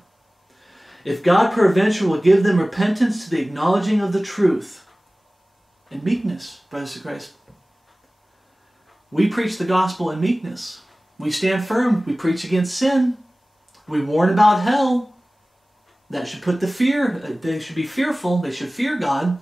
If God peradventure will give them repentance to the acknowledging of the truth and meekness, brothers of Christ. We preach the gospel in meekness. We stand firm. We preach against sin. We warn about hell. That should put the fear, uh, they should be fearful, they should fear God.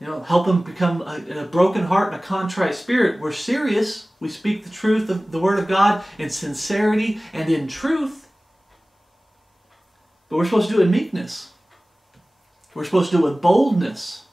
You know, help them become a, a broken heart and a contrite spirit. We're serious. We speak the truth of the Word of God in sincerity and in truth. But we're supposed to do it in meekness. We're supposed to do it with boldness,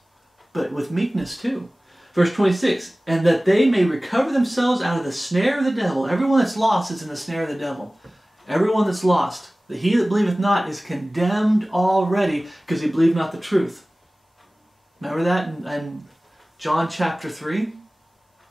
but with meekness too. Verse 26, and that they may recover themselves out of the snare of the devil. Everyone that's lost is in the snare of the devil. Everyone that's lost that he that believeth not is condemned already because he believed not the truth. Remember that in, in John chapter 3?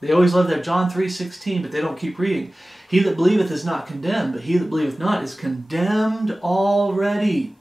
They always love that John 3.16, but they don't keep reading. He that believeth is not condemned, but he that believeth not is condemned already.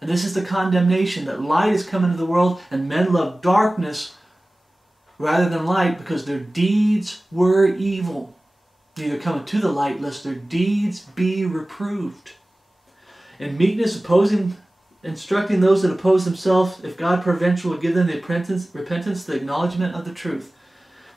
And this is the condemnation that light is come into the world, and men love darkness rather than light because their deeds were evil neither cometh to the light, lest their deeds be reproved. And meekness opposing instructing those that oppose themselves, if God peradventure will give them the repentance, repentance, the acknowledgement of the truth,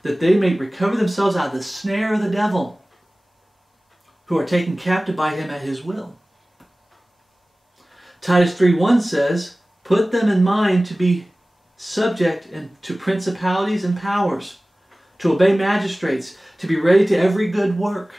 that they may recover themselves out of the snare of the devil, who are taken captive by him at his will. Titus 3.1 says, Put them in mind to be subject and to principalities and powers, to obey magistrates, to be ready to every good work,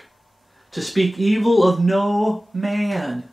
to speak evil of no man.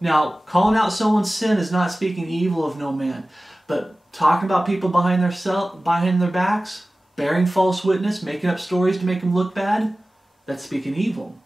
Now, calling out someone's sin is not speaking evil of no man, but talking about people behind their self, behind their backs, bearing false witness, making up stories to make them look bad, that's speaking evil.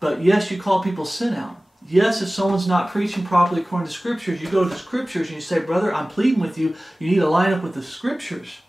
But yes, you call people sin out. Yes, if someone's not preaching properly according to scriptures, you go to the scriptures and you say, Brother, I'm pleading with you. You need to line up with the scriptures.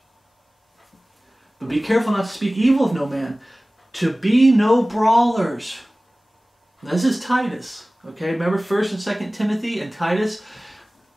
But be careful not to speak evil of no man. To be no brawlers. This is Titus. Okay, remember 1st and 2nd Timothy and Titus?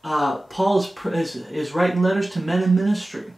Uh, Paul is, is, is writing letters to men in ministry.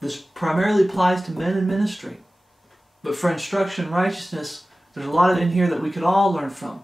This primarily applies to men in ministry. But for instruction in righteousness, there's a lot in here that we could all learn from.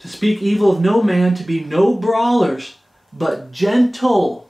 To speak evil of no man, to be no brawlers, but gentle,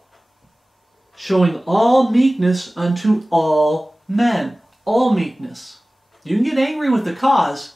showing all meekness unto all men. All meekness. You can get angry with the cause,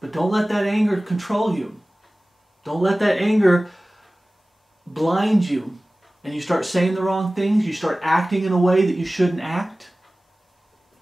but don't let that anger control you. Don't let that anger blind you and you start saying the wrong things. You start acting in a way that you shouldn't act,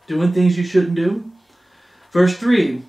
doing things you shouldn't do. Verse 3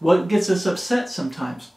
What gets us upset sometimes?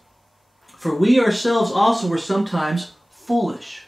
For we ourselves also were sometimes foolish.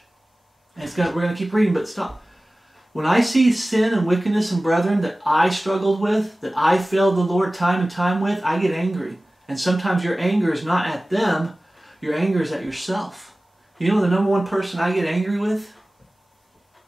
And it's got, we're going to keep reading, but stop. When I see sin and wickedness in brethren that I struggled with, that I failed the Lord time and time with, I get angry. And sometimes your anger is not at them, your anger is at yourself. You know the number one person I get angry with?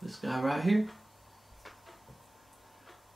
This guy right here.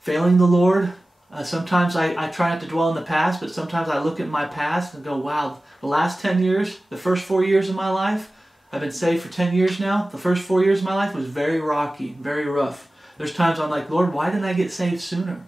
Failing the Lord. Uh, sometimes I, I try not to dwell in the past, but sometimes I look at my past and go, wow, the last 10 years, the first four years of my life, I've been saved for 10 years now. The first four years of my life was very rocky, very rough. There's times I'm like, Lord, why didn't I get saved sooner?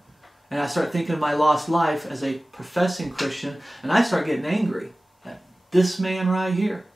And I start thinking of my lost life as a professing Christian, and I start getting angry at this man right here.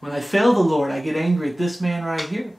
When I fail the Lord, I get angry at this man right here.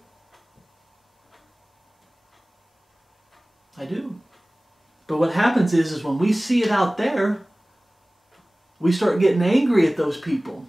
I do. But what happens is, is when we see it out there, we start getting angry at those people.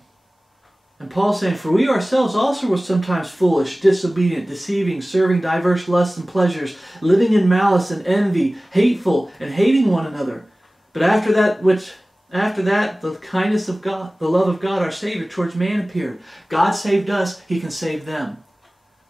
And Paul's saying, For we ourselves also were sometimes foolish, disobedient, deceiving, serving diverse lusts and pleasures, living in malice and envy, hateful, and hating one another. But after that which after that, the kindness of God, the love of God, our Savior, towards man appeared. God saved us, He can save them.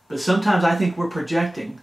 But sometimes I think we're projecting.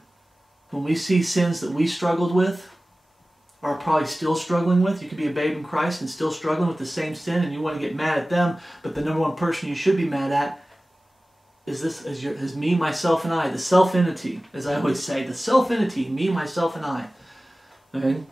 When we see sins that we struggled with, are probably still struggling with. You could be a babe in Christ and still struggling with the same sin, and you want to get mad at them. But the number one person you should be mad at is this: is, your, is me, myself, and I. The self entity, as I always say, the self entity, me, myself, and I. Okay?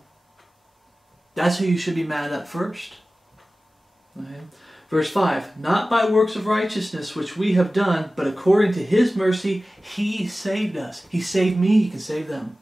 That's who you should be mad at first. Okay? Verse 5 Not by works of righteousness which we have done, but according to his mercy, he saved us. He saved me, he can save them.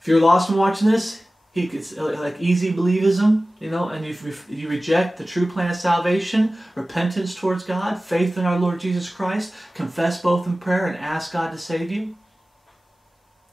If you're lost and watching this, he it's like easy believism, you know, and you you reject the true plan of salvation, repentance towards God, faith in our Lord Jesus Christ, confess both in prayer and ask God to save you.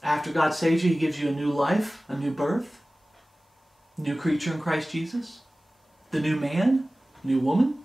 After God saves you, He gives you a new life, a new birth, new creature in Christ Jesus, the new man, new woman.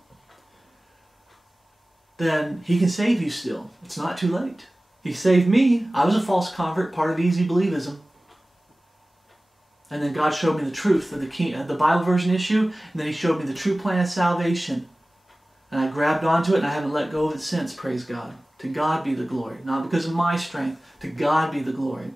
Then He can save you still. It's not too late. He saved me. I was a false convert, part of easy believism. And then God showed me the truth of the, uh, the Bible version issue, and then He showed me the true plan of salvation. And I grabbed onto it, and I haven't let go of it since, praise God. To God be the glory. Not because of my strength, to God be the glory.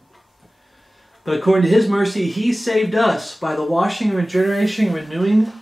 But according to His mercy, He saved us by the washing regeneration and renewing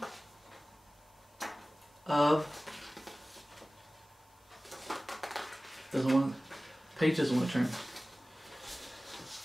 of. Doesn't want page doesn't want to turn.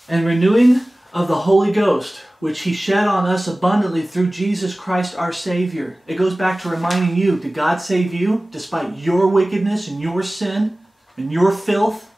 And renewing of the Holy Ghost, which He shed on us abundantly through Jesus Christ our Savior. It goes back to reminding you did God save you despite your wickedness and your sin and your filth?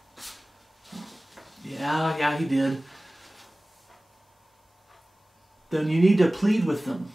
Yeah, yeah, He did. Then you need to plead with them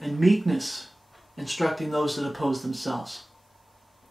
and meekness, instructing those that oppose themselves.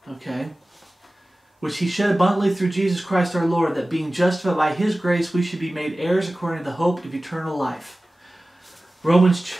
Okay? Which he shed abundantly through Jesus Christ our Lord, that being justified by his grace, we should be made heirs according to the hope of eternal life. Romans,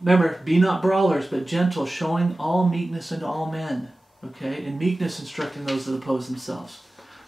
remember, be not brawlers, but gentle, showing all meekness unto all men. Okay? And meekness instructing those that oppose themselves.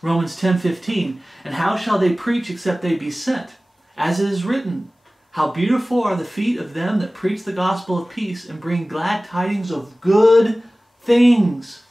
Romans 10:15, and how shall they preach except they be sent? As it is written, how beautiful are the feet of them that preach the gospel of peace and bring glad tidings of good things.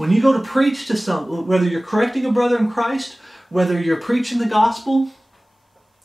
When you go to preach to some, whether you're correcting a brother in Christ, whether you're preaching the gospel,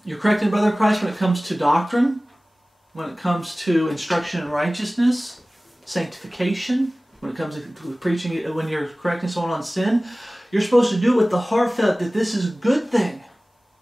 you're correcting a brother in Christ when it comes to doctrine, when it comes to instruction in righteousness, sanctification, when it comes to preaching, when you're correcting someone on sin, you're supposed to do it with the heart felt that this is a good thing.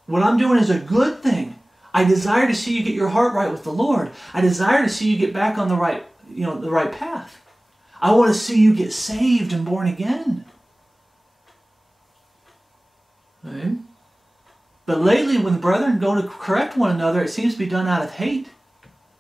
What I'm doing is a good thing. I desire to see you get your heart right with the Lord. I desire to see you get back on the right, you know, the right path. I want to see you get saved and born again. But lately, when brethren go to correct one another, it seems to be done out of hate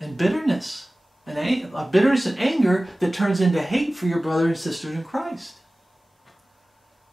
and bitterness, and a bitterness and anger that turns into hate for your brother and sister in Christ.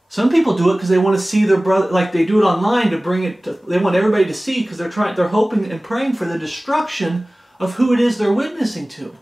Some people do it because they want to see their brother, like they do it online to bring it. To, they want everybody to see because they're trying, they're hoping and praying for the destruction of who it is they're witnessing to.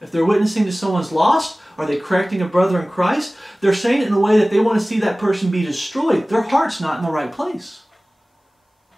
If they're witnessing to someone's lost, are they correcting a brother in Christ? They're saying it in a way that they want to see that person be destroyed. Their heart's not in the right place.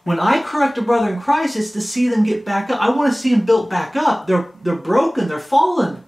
When I correct a brother in Christ, it's to see them get back up. I want to see them built back up. They're, they're broken, they're fallen.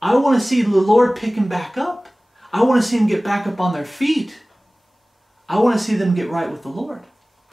I want to see the Lord pick them back up. I want to see them get back up on their feet. I want to see them get right with the Lord.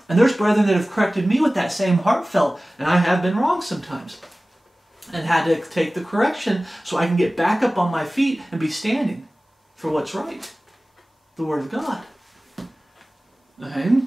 And there's brethren that have corrected me with that same heartfelt, and I have been wrong sometimes. And had to take the correction so I can get back up on my feet and be standing for what's right. The Word of God. Okay.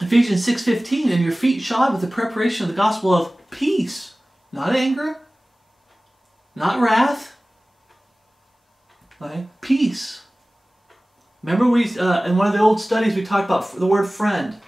Ephesians 6.15, and your feet shod with the preparation of the gospel of peace. Not anger, not wrath, Right? Peace. Remember we uh, in one of the old studies we talked about the word friend.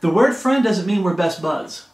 The word friend doesn't mean we're best buds.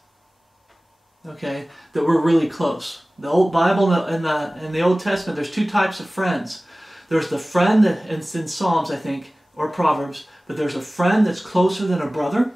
Okay, that we're really close. The old Bible and the in the Old Testament, there's two types of friends. There's the friend in Psalms, I think, or Proverbs, but there's a friend that's closer than a brother.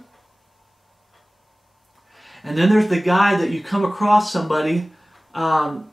And then there's the guy that you come across somebody um,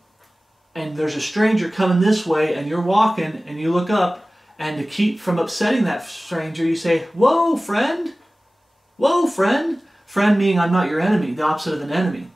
and there's a stranger coming this way and you're walking and you look up and to keep from upsetting that stranger you say whoa friend whoa friend friend meaning i'm not your enemy the opposite of an enemy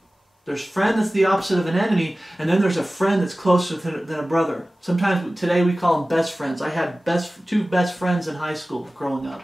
there's friend that's the opposite of an enemy and then there's a friend that's closer than, a brother sometimes today we call them best friends i had best two best friends in high school growing up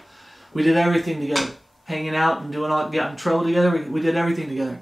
we did everything together hanging out and doing all getting in trouble together we, we did everything together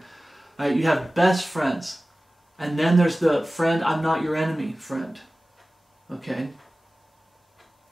right, you have best friends and then there's the friend, I'm not your enemy friend. Okay?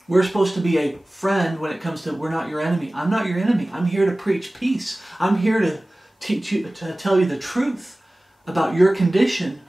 We're supposed to be a friend when it comes to we're not your enemy. I'm not your enemy. I'm here to preach peace. I'm here to teach you to tell you the truth about your condition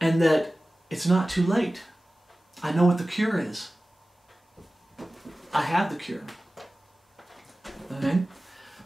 and that it's not too late. I know what the cure is. I have the cure. Okay?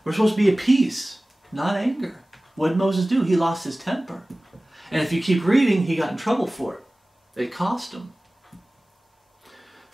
We're supposed to be at peace, not anger. What did Moses do? He lost his temper. And if you keep reading, he got in trouble for it. It cost him.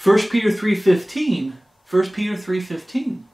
1 Peter 3.15 1 Peter 3.15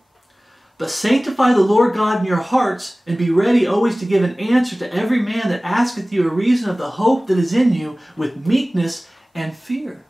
But sanctify the Lord God in your hearts, and be ready always to give an answer to every man that asketh you a reason of the hope that is in you with meekness and fear.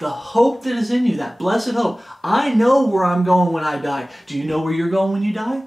The hope that is in you, that blessed hope. I know where I'm going when I die. Do you know where you're going when you die?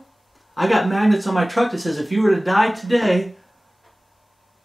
I got magnets on my truck that says if you were to die today,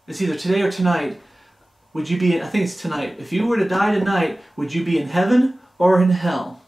it's either today or tonight, would you be, I think it's tonight, if you were to die tonight, would you be in heaven or in hell?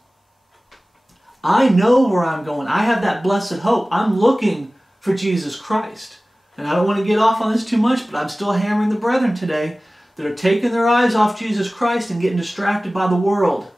I know where I'm going. I have that blessed hope. I'm looking for Jesus Christ. And I don't want to get off on this too much, but I'm still hammering the brethren today that are taking their eyes off Jesus Christ and getting distracted by the world.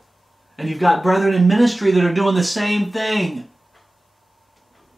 And you've got brethren in ministry that are doing the same thing.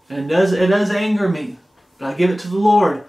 And it does, it does anger me. But I give it to the Lord.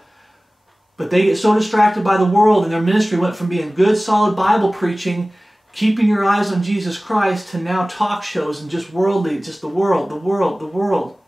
But they get so distracted by the world and their ministry went from being good, solid Bible preaching, keeping your eyes on Jesus Christ, to now talk shows and just worldly, just the world, the world, the world.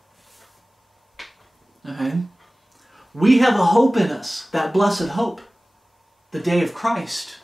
Okay? We have a hope in us, that blessed hope, the day of Christ.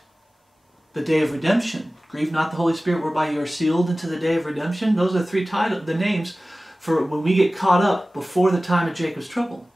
the day of redemption. Grieve not the Holy Spirit whereby you are sealed into the day of redemption. Those are three titles, the names for when we get caught up before the time of Jacob's trouble.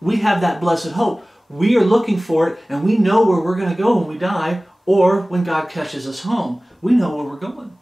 We have that blessed hope. We are looking for it and we know where we're going to go when we die or when God catches us home. We know where we're going.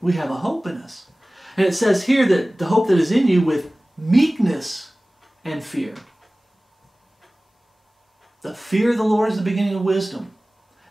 We have a hope in us. And it says here that the hope that is in you with meekness and fear. The fear of the Lord is the beginning of wisdom.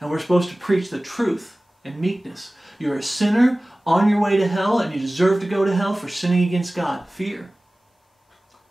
And we're supposed to preach the truth and meekness. You're a sinner on your way to hell, and you deserve to go to hell for sinning against God. Fear.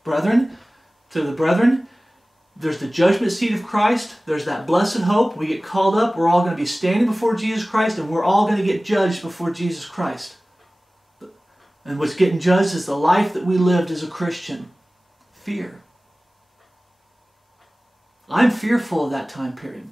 Brethren, to the brethren, there's the judgment seat of Christ. There's that blessed hope. We get called up. We're all going to be standing before Jesus Christ, and we're all going to get judged before Jesus Christ. And what's getting judged is the life that we lived as a Christian. Fear. I'm fearful of that time period.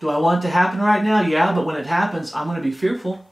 Do I want it to happen right now? Yeah, but when it happens, I'm going to be fearful.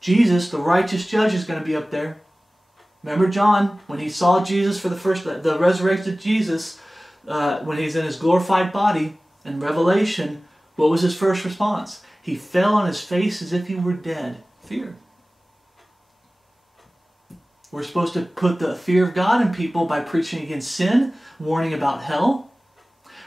Jesus, the righteous judge, is going to be up there. Remember John, when he saw Jesus for the first, the resurrected Jesus, uh, when he's in his glorified body in Revelation, what was his first response? He fell on his face as if he were dead. Fear. We're supposed to put the fear of God in people by preaching against sin, warning about hell,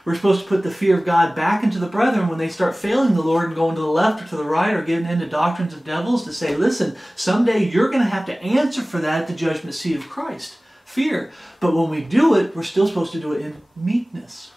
we're supposed to put the fear of God back into the brethren when they start failing the Lord and going to the left or to the right or getting into doctrines of devils to say, listen, someday you're going to have to answer for that at the judgment seat of Christ. Fear. But when we do it, we're still supposed to do it in meekness.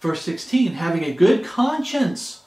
Verse 16, having a good conscience.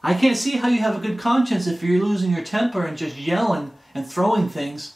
I can't see how you have a good conscience if you're losing your temper and just yelling and throwing things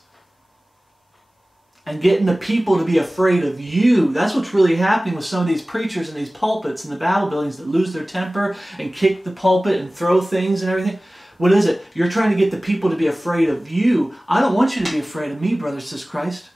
and getting the people to be afraid of you. That's what's really happening with some of these preachers in these pulpits and the battle buildings that lose their temper and kick the pulpit and throw things and everything. What is it? You're trying to get the people to be afraid of you. I don't want you to be afraid of me, brother, says Christ.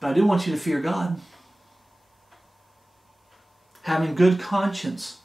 But I do want you to fear God. Having good conscience,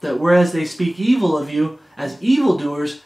that whereas they speak evil of you as evildoers,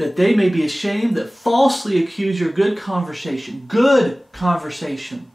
that they may be ashamed that falsely accuse your good conversation. Good conversation.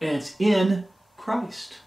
And it's in Christ.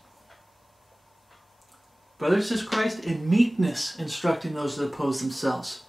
Brothers, says Christ, in meekness instructing those that oppose themselves.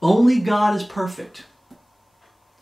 Only God is perfect.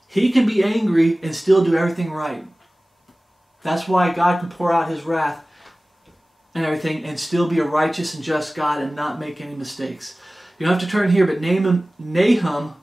He can be angry and still do everything right. That's why God can pour out his wrath and everything and still be a righteous and just God and not make any mistakes. You don't have to turn here, but Nahum, Nahum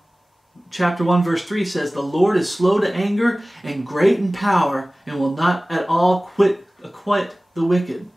chapter 1 verse 3 says, The Lord is slow to anger and great in power and will not at all quit, acquit the wicked.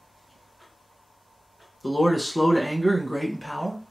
The Lord is slow to anger and great in power.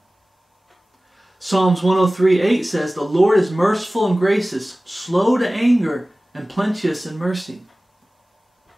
Psalms 103 8 says, The Lord is merciful and gracious, slow to anger, and plenteous in mercy.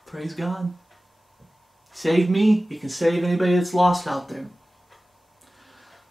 Praise God. Save me, He can save anybody that's lost out there.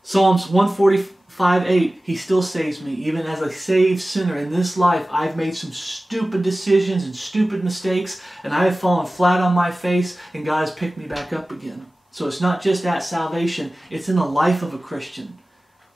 Psalms 145 8, He still saves me. Even as a saved sinner in this life, I've made some stupid decisions and stupid mistakes, and I have fallen flat on my face, and God has picked me back up again. So it's not just at salvation, it's in the life of a Christian.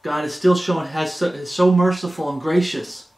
God is still showing, has so, is so merciful and gracious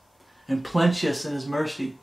and plenteous in His mercy.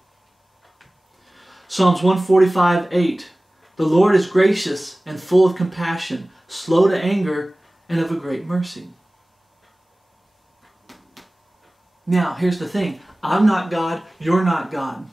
Psalms 145 8, The Lord is gracious and full of compassion, slow to anger, and of a great mercy. Now, here's the thing I'm not God, you're not God.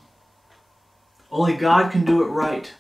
Only God can do it right.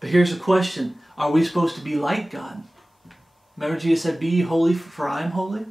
But here's a question Are we supposed to be like God? Remember, Jesus said, Be holy, for I am holy?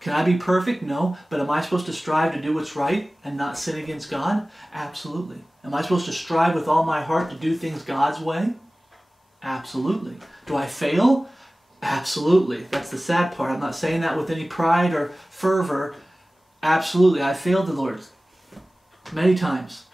Can I be perfect? No. But am I supposed to strive to do what's right and not sin against God? Absolutely. Am I supposed to strive with all my heart to do things God's way? Absolutely. Do I fail? Absolutely. That's the sad part. I'm not saying that with any pride or fervor. Absolutely. I failed the Lord many times.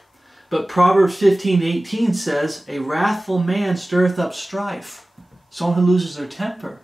But Proverbs 15 18 says, A wrathful man stirreth up strife. Someone who loses their temper.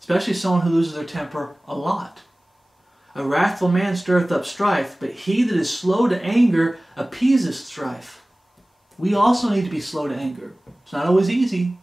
Especially someone who loses their temper a lot. A wrathful man stirreth up strife, but he that is slow to anger appeaseth strife. We also need to be slow to anger. It's not always easy.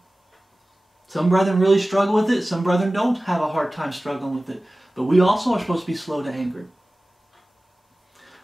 Some brethren really struggle with it. Some brethren don't have a hard time struggling with it. But we also are supposed to be slow to anger.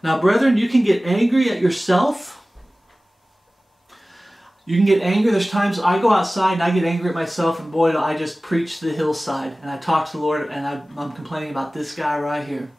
Now, brethren, you can get angry at yourself. You can get angry. There's times I go outside and I get angry at myself, and boy, do I just preach to the hillside and I talk to the Lord and I'm complaining about this guy right here.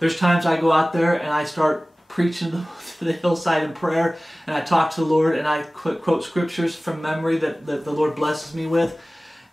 There's times I go out there and I start preaching to the hillside in prayer and I talk to the Lord and I quote scriptures from memory that, that the Lord blesses me with.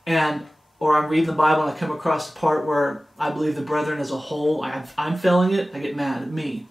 And or I'm reading the Bible and I come across the part where I believe the brethren as a whole, I'm failing it, I get mad at me.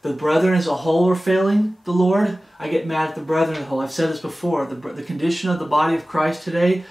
The brethren as a whole are failing the Lord, I get mad at the brethren as a whole. I've said this before. The, the condition of the body of Christ today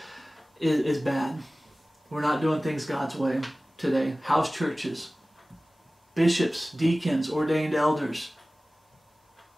is, is bad. We're not doing things God's way today. House churches, bishops, deacons, ordained elders.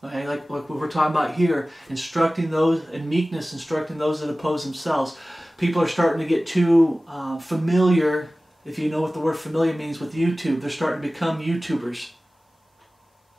Okay, like, like what we're talking about here, instructing those in meekness, instructing those that oppose themselves. People are starting to get too uh, familiar, if you know what the word familiar means with YouTube. They're starting to become YouTubers.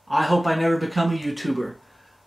I hope I never become a YouTuber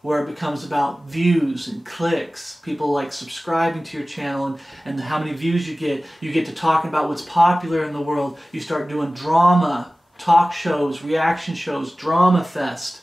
where it becomes about views and clicks, people like subscribing to your channel and, and how many views you get. You get to talking about what's popular in the world. You start doing drama talk shows, reaction shows, drama fest,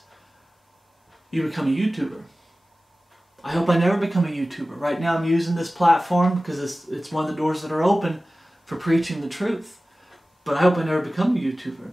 you become a YouTuber. I hope I never become a YouTuber. Right now I'm using this platform because it's, it's one of the doors that are open for preaching the truth. But I hope I never become a YouTuber.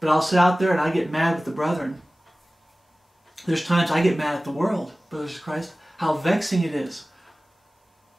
But I'll sit out there and I get mad with the brethren. There's times I get mad at the world, brothers of Christ, how vexing it is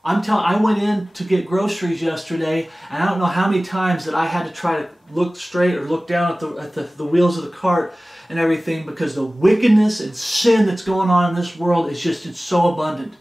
I'm telling I went in to get groceries yesterday and I don't know how many times that I had to try to look straight or look down at the at the, the wheels of the cart and everything because the wickedness and sin that's going on in this world is just it's so abundant.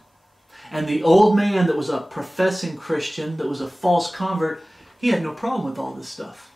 And the old man that was a professing Christian, that was a false convert, he had no problem with all this stuff.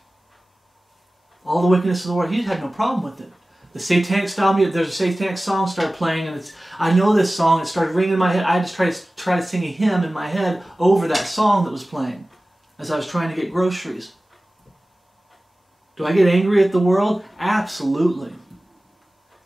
All the wickedness of the world, he had no problem with it the satanic style music. There's a satanic song started playing, and it's I know this song. It started ringing in my head. I just tried to try to sing a hymn in my head over that song that was playing as I was trying to get groceries. Do I get angry at the world? Absolutely.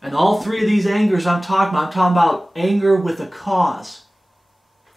And all three of these angers I'm talking about, I'm talking about anger with a cause.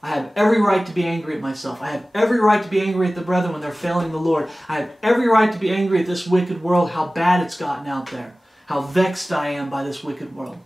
I have every right to be angry at myself. I have every right to be angry at the brethren when they're failing the Lord. I have every right to be angry at this wicked world, how bad it's gotten out there how vexed I am by this wicked world.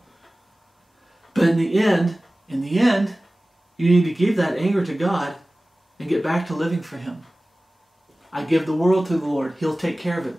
But in the end, in the end, you need to give that anger to God and get back to living for Him. I give the world to the Lord. He'll take care of it.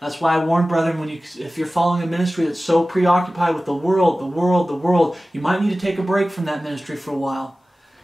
That's why I warn brethren, when you, if you're following a ministry that's so preoccupied with the world, the world, the world, you might need to take a break from that ministry for a while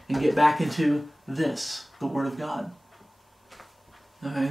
and get back into this, the Word of God. Okay?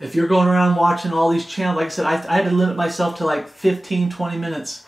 if you're going around watching all these channels, like I said, I, I had to limit myself to like 15, 20 minutes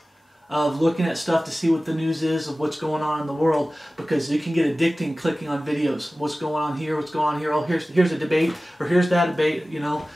of looking at stuff to see what the news is of what's going on in the world because you can get addicting clicking on videos. What's going on here? What's going on here? Oh, here's here's a debate or here's that debate. You know,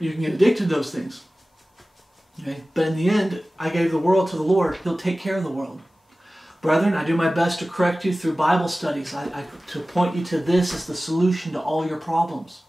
you can get addicted to those things. Okay, but in the end, I gave the world to the Lord. He'll take care of the world. Brethren, I do my best to correct you through Bible studies. I, I to point you to this as the solution to all your problems.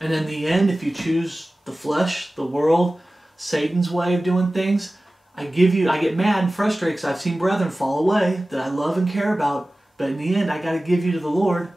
And in the end, if you choose the flesh, the world, Satan's way of doing things, I give you, I get mad and frustrated because I've seen brethren fall away that I love and care about. But in the end, I got to give you to the Lord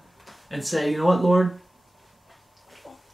and say, you know what, Lord?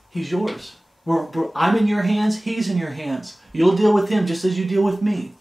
He's yours. We're, we're, I'm in your hands. He's in your hands. You'll deal with him just as you deal with me.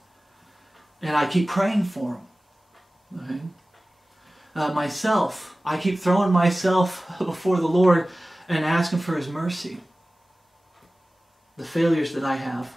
And I keep praying for him. Okay? Uh, myself, I keep throwing myself before the Lord and asking for His mercy. The failures that I have.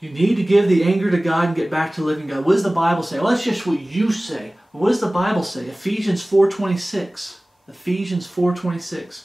You need to give the anger to God and get back to living God. What does the Bible say? Well, that's just what you say. What does the Bible say? Ephesians 4.26. Ephesians 4.26.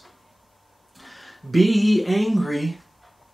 Be ye angry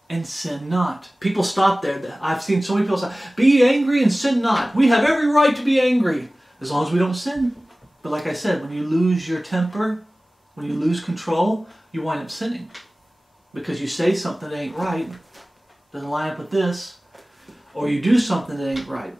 and sin not. People stop there. I've seen so many people say, Be angry and sin not. We have every right to be angry as long as we don't sin. But like I said, when you lose your temper, when you lose control, you wind up sinning. Because you say something that ain't right, doesn't line up with this, or you do something that ain't right.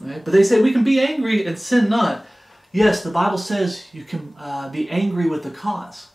right? But they say we can be angry and sin not. Yes, the Bible says you can uh, be angry with the cause.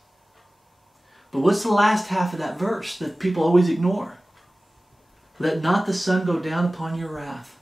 But what's the last half of that verse that people always ignore? Let not the sun go down upon your wrath.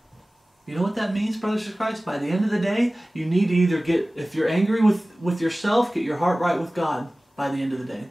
You know what that means, brothers of Christ? By the end of the day, you need to either get, if you're angry with, with yourself, get your heart right with God by the end of the day.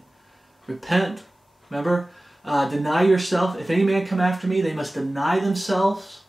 Repent. Remember, uh, deny yourself. If any man come after me, they must deny themselves,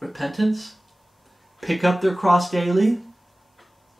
repentance, pick up their cross daily,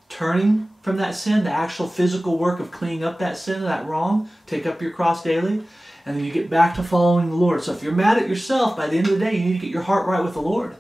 turning from that sin, the actual physical work of cleaning up that sin, that wrong, take up your cross daily, and then you get back to following the Lord. So if you're mad at yourself, by the end of the day, you need to get your heart right with the Lord.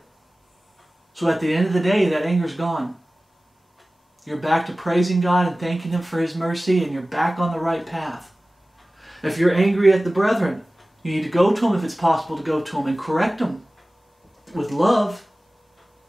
So at the end of the day, that anger's gone. You're back to praising God and thanking Him for His mercy, and you're back on the right path. If you're angry at the brethren, you need to go to them if it's possible to go to them and correct them with love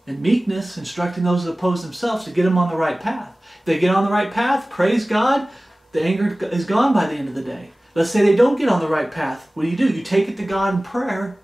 and meekness, instructing those that oppose themselves to get them on the right path. If they get on the right path, praise God, the anger is gone by the end of the day. Let's say they don't get on the right path. What do you do? You take it to God in prayer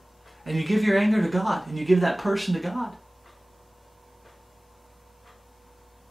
and you give your anger to God and you give that person to God.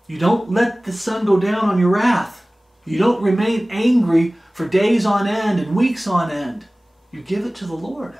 You don't let the sun go down on your wrath. You don't remain angry for days on end and weeks on end. You give it to the Lord.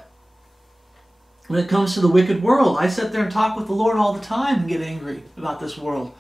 When it comes to the wicked world, I sit there and talk with the Lord all the time and get angry about this world.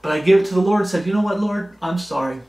But I give it to the Lord and said, you know what, Lord? I'm sorry.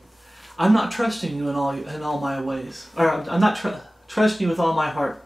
I'm not trusting you in all in all my ways. Or I'm not tr- trusting you with all my heart.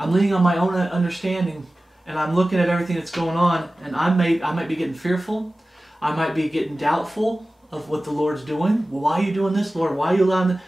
I'm leaning on my own understanding and I'm looking at everything that's going on, and I may I might be getting fearful, I might be getting doubtful of what the Lord's doing. Well, why are you doing this, Lord? Why are you allowing? this?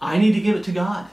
I need to give it to God.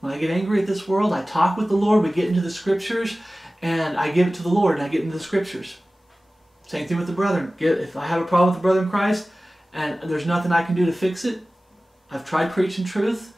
When I get angry at this world, I talk with the Lord. We get into the Scriptures, and I give it to the Lord, and I get into the Scriptures. Same thing with the brethren. If I have a problem with the brother in Christ, and there's nothing I can do to fix it, I've tried preaching truth,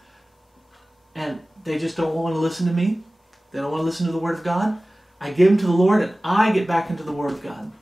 and they just don't want to listen to me. They don't want to listen to the Word of God. I give them to the Lord and I get back into the Word of God.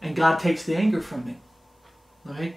And God takes the anger from me. It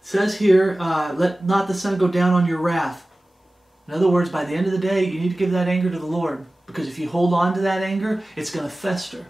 says here, uh, let not the sun go down on your wrath. In other words, by the end of the day, you need to give that anger to the Lord. Because if you hold on to that anger, it's going to fester.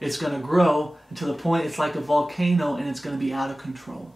It's going to grow until the point it's like a volcano and it's going to be out of control.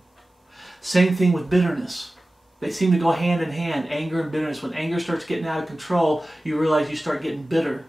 Same thing with bitterness. They seem to go hand in hand, anger and bitterness. When anger starts getting out of control, you realize you start getting bitter.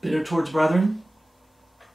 Bitter towards brethren,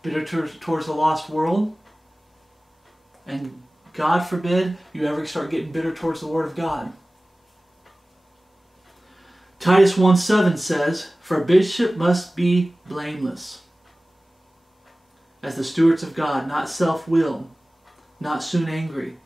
bitter towards, the lost world. And God forbid you ever start getting bitter towards the Word of God. Titus 1 7 says, For a bishop must be blameless, as the stewards of God, not self willed, not soon angry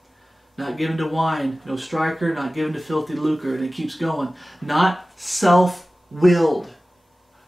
not given to wine, no striker, not given to filthy lucre. And it keeps going. Not self willed.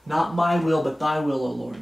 Not my will, but thy will, O Lord.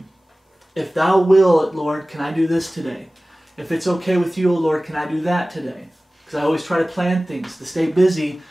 If thou will it, Lord, can I do this today? If it's okay with you, O Lord, can I do that today? Because I always try to plan things, to stay busy,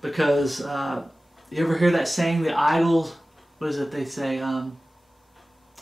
because uh, you ever hear that saying, the idle, what is it they say? Um,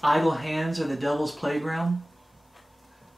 idle hands are the devil's playground.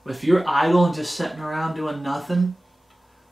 If you're idle and just sitting around doing nothing,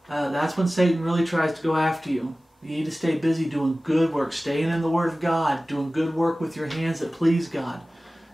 uh, that's when Satan really tries to go after you. You need to stay busy doing good work, staying in the Word of God, doing good work with your hands that please God.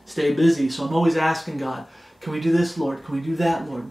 Stay busy. So I'm always asking God, can we do this, Lord? Can we do that, Lord?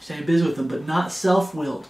Stay busy with them, but not self willed.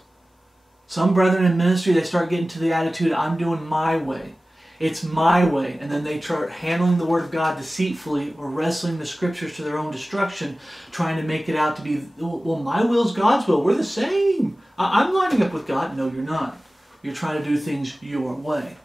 Some brethren in ministry, they start getting to the attitude, I'm doing my way. It's my way. And then they start handling the Word of God deceitfully or wrestling the Scriptures to their own destruction, trying to make it out to be, well, my will's God's will. We're the same. I'm lining up with God. No, you're not. You're trying to do things your way.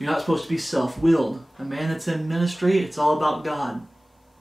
You're not supposed to be self-willed. A man that's in ministry, it's all about God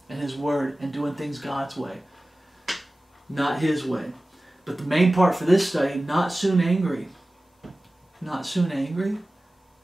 and His Word and doing things God's way, not His way. But the main part for this study, not soon angry. Not soon angry.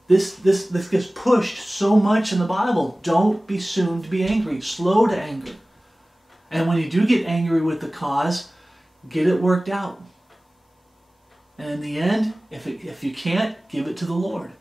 This, this, this gets pushed so much in the Bible. Don't be soon to be angry. Slow to anger. And when you do get angry with the cause, get it worked out. And in the end, if, it, if you can't, give it to the Lord.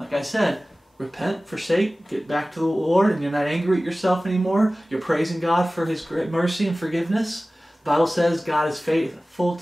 Like I said, repent, forsake, get back to the Lord, and you're not angry at yourself anymore. You're praising God for His great mercy and forgiveness. The Bible says God is faithful.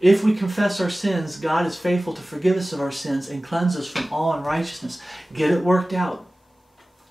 If we confess our sins, God is faithful to forgive us of our sins and cleanse us from all unrighteousness. Get it worked out.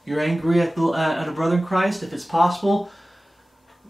You're angry at, the, uh, at a brother in Christ, if it's possible,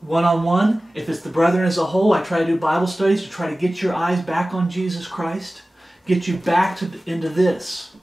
one on one. If it's the brethren as a whole, I try to do Bible studies to try to get your eyes back on Jesus Christ, get you back to, into this,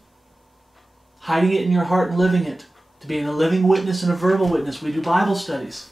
hiding it in your heart and living it, to being a living witness and a verbal witness. We do Bible studies.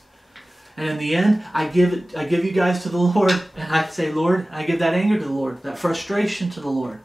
And in the end, I give it, I give you guys to the Lord, and I say, Lord, I give that anger to the Lord, that frustration to the Lord.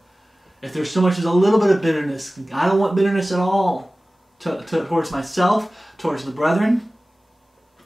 If there's so much as a little bit of bitterness, I don't want bitterness at all to, to, towards myself, towards the brethren,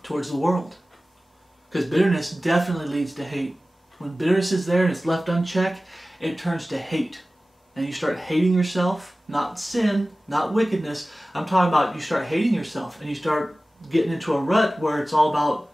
towards the world. Because bitterness definitely leads to hate. When bitterness is there and it's left unchecked, it turns to hate. And you start hating yourself, not sin, not wickedness. I'm talking about you start hating yourself and you start getting into a rut where it's all about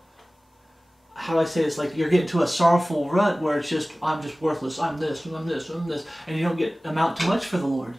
how do I say this? Like you're getting to a sorrowful rut where it's just I'm just worthless. I'm this. I'm this. I'm this, and you don't get amount too much for the Lord.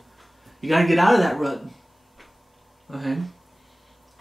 You got to get out of that rut. Okay.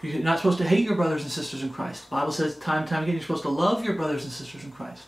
You're not supposed to hate your brothers and sisters in Christ. The Bible says time and time again you're supposed to love your brothers and sisters in Christ.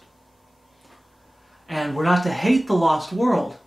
And we're not to hate the lost world.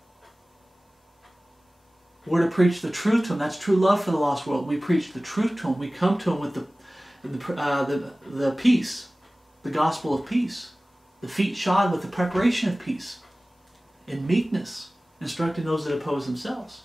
We're to preach the truth to them. That's true love for the lost world. We preach the truth to them. We come to them with the the, uh, the, the peace, the gospel of peace, the feet shod with the preparation of peace, in meekness, instructing those that oppose themselves.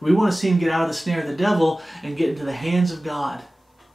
We want to see them get out of the snare of the devil and get into the hands of God.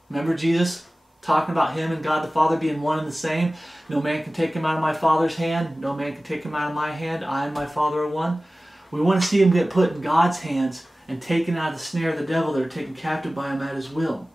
Remember Jesus talking about him and God the Father being one and the same? No man can take him out of my Father's hand. No man can take him out of my hand. I and my Father are one. We want to see him get put in God's hands and taken out of the snare of the devil that are taken captive by him at his will.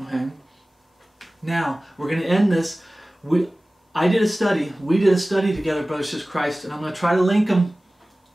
Okay? Now, we're going to end this. We, I did a study. We did a study together, Brothers of Christ, and I'm going to try to link them.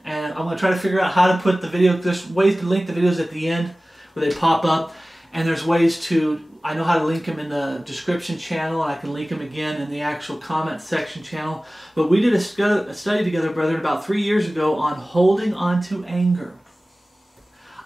And I'm going to try to figure out how to put the video. There's ways to link the videos at the end where they pop up. And there's ways to, I know how to link them in the description channel. I can link them again in the actual comment section channel. But we did a, study together, brethren, about three years ago on holding on to anger.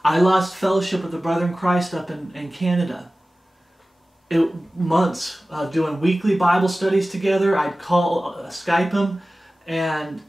I lost fellowship with the brother in Christ up in, in Canada it, months of doing weekly Bible studies together. I'd call, uh, Skype him, and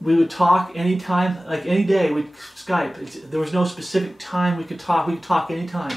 we would talk anytime, like any day. We'd Skype. It's, there was no specific time we could talk. We could talk anytime,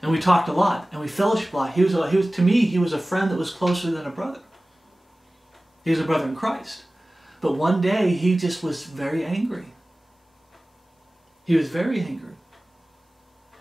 and we talked a lot, and we fellowshiped a lot. He was, a, he was to me, he was a friend that was closer than a brother. He was a brother in Christ, but one day he just was very angry. He was very angry.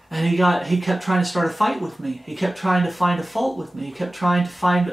And he got he kept trying to start a fight with me. He kept trying to find a fault with me. He kept trying to find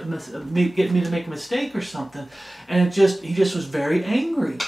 get me to make a mistake or something. And it just he just was very angry.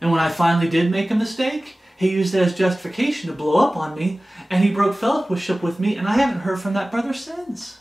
And when I finally did make a mistake, he used it as justification to blow up on me, and he broke fellowship with me, and I haven't heard from that brother since.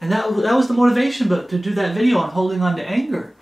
And that, that was the motivation but to do that video on holding on to anger.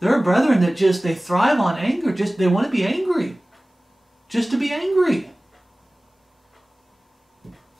There are brethren that just, they thrive on anger. Just, they want to be angry. Just to be angry.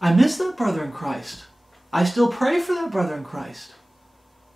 I miss that brother in Christ. I still pray for that brother in Christ.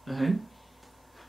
Okay?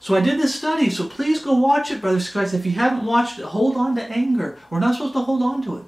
So I did this study, so please go watch it, brothers in Christ. If you haven't watched it, hold on to anger. We're not supposed to hold on to it.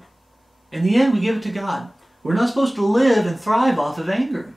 In the end, we give it to God. We're not supposed to live and thrive off of anger.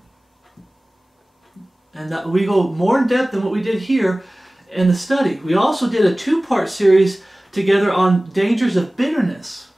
And we go more in depth than what we did here in the study. We also did a two-part series together on dangers of bitterness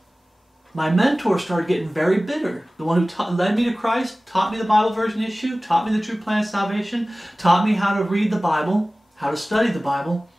my mentor started getting very bitter. The one who taught, led me to Christ, taught me the Bible version issue, taught me the true plan of salvation, taught me how to read the Bible, how to study the Bible,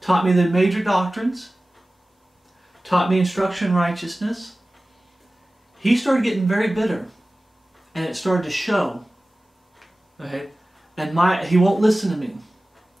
taught me the major doctrines, taught me instruction righteousness. He started getting very bitter, and it started to show. Okay, and my he won't listen to me.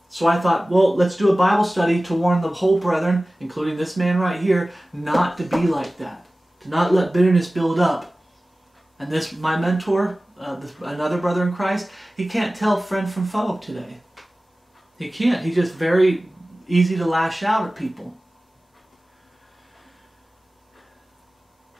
So I thought, well, let's do a Bible study to warn the whole brethren, including this man right here, not to be like that to not let bitterness build up. And this, my mentor, uh, this, another brother in Christ, he can't tell friend from foe today. He can't. He's just very easy to lash out at people.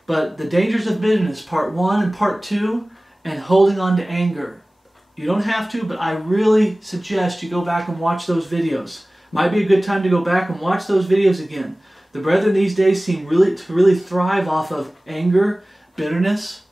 But the dangers of bitterness, part one and part two, and holding on to anger. You don't have to, but I really suggest you go back and watch those videos. Might be a good time to go back and watch those videos again. The brethren these days seem really to really thrive off of anger, bitterness,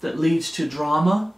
that leads to drama,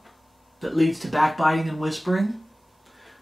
that leads to backbiting and whispering,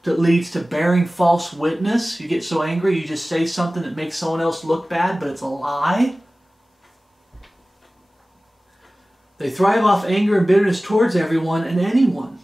that leads to bearing false witness. You get so angry, you just say something that makes someone else look bad, but it's a lie. They thrive off anger and bitterness towards everyone and anyone.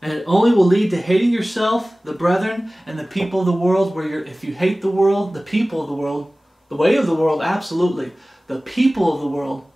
And it only will lead to hating yourself, the brethren, and the people of the world. Where you're, if you hate the world, the people of the world, the way of the world, absolutely. The people of the world,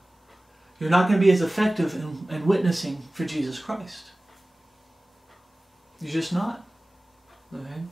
you're not going to be as effective in, in witnessing for Jesus Christ. You're just not. Okay?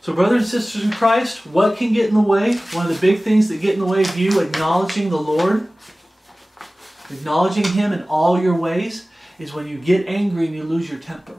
So, brothers and sisters in Christ, what can get in the way? One of the big things that get in the way of you acknowledging the Lord, acknowledging Him in all your ways, is when you get angry and you lose your temper.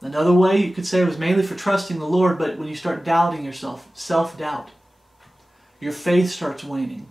Another way you could say it was mainly for trusting the Lord, but when you start doubting yourself, self doubt, your faith starts waning.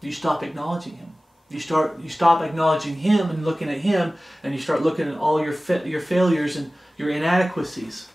You stop acknowledging Him. You start you stop acknowledging Him and looking at Him, and you start looking at all your fa- your failures and your inadequacies.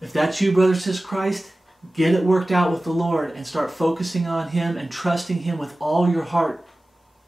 If that's you, brother, says Christ, get it worked out with the Lord and start focusing on Him and trusting Him with all your heart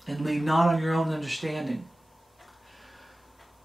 and lean not on your own understanding.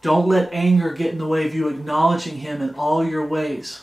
Don't let anger get in the way of you acknowledging Him in all your ways.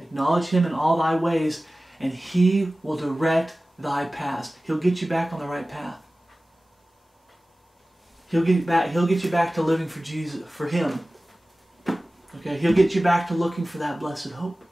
Acknowledge Him in all thy ways, and He will direct thy path. He'll get you back on the right path. He'll get back. He'll get you back to living for Jesus, for Him. Okay, He'll get you back to looking for that blessed hope.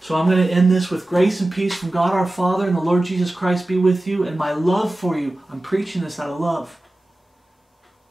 So I'm going to end this with grace and peace from God our Father and the Lord Jesus Christ be with you, and my love for you. I'm preaching this out of love.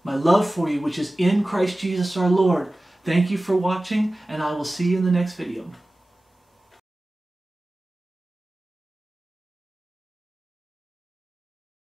My love for you, which is in Christ Jesus our Lord. Thank you for watching, and I will see you in the next video.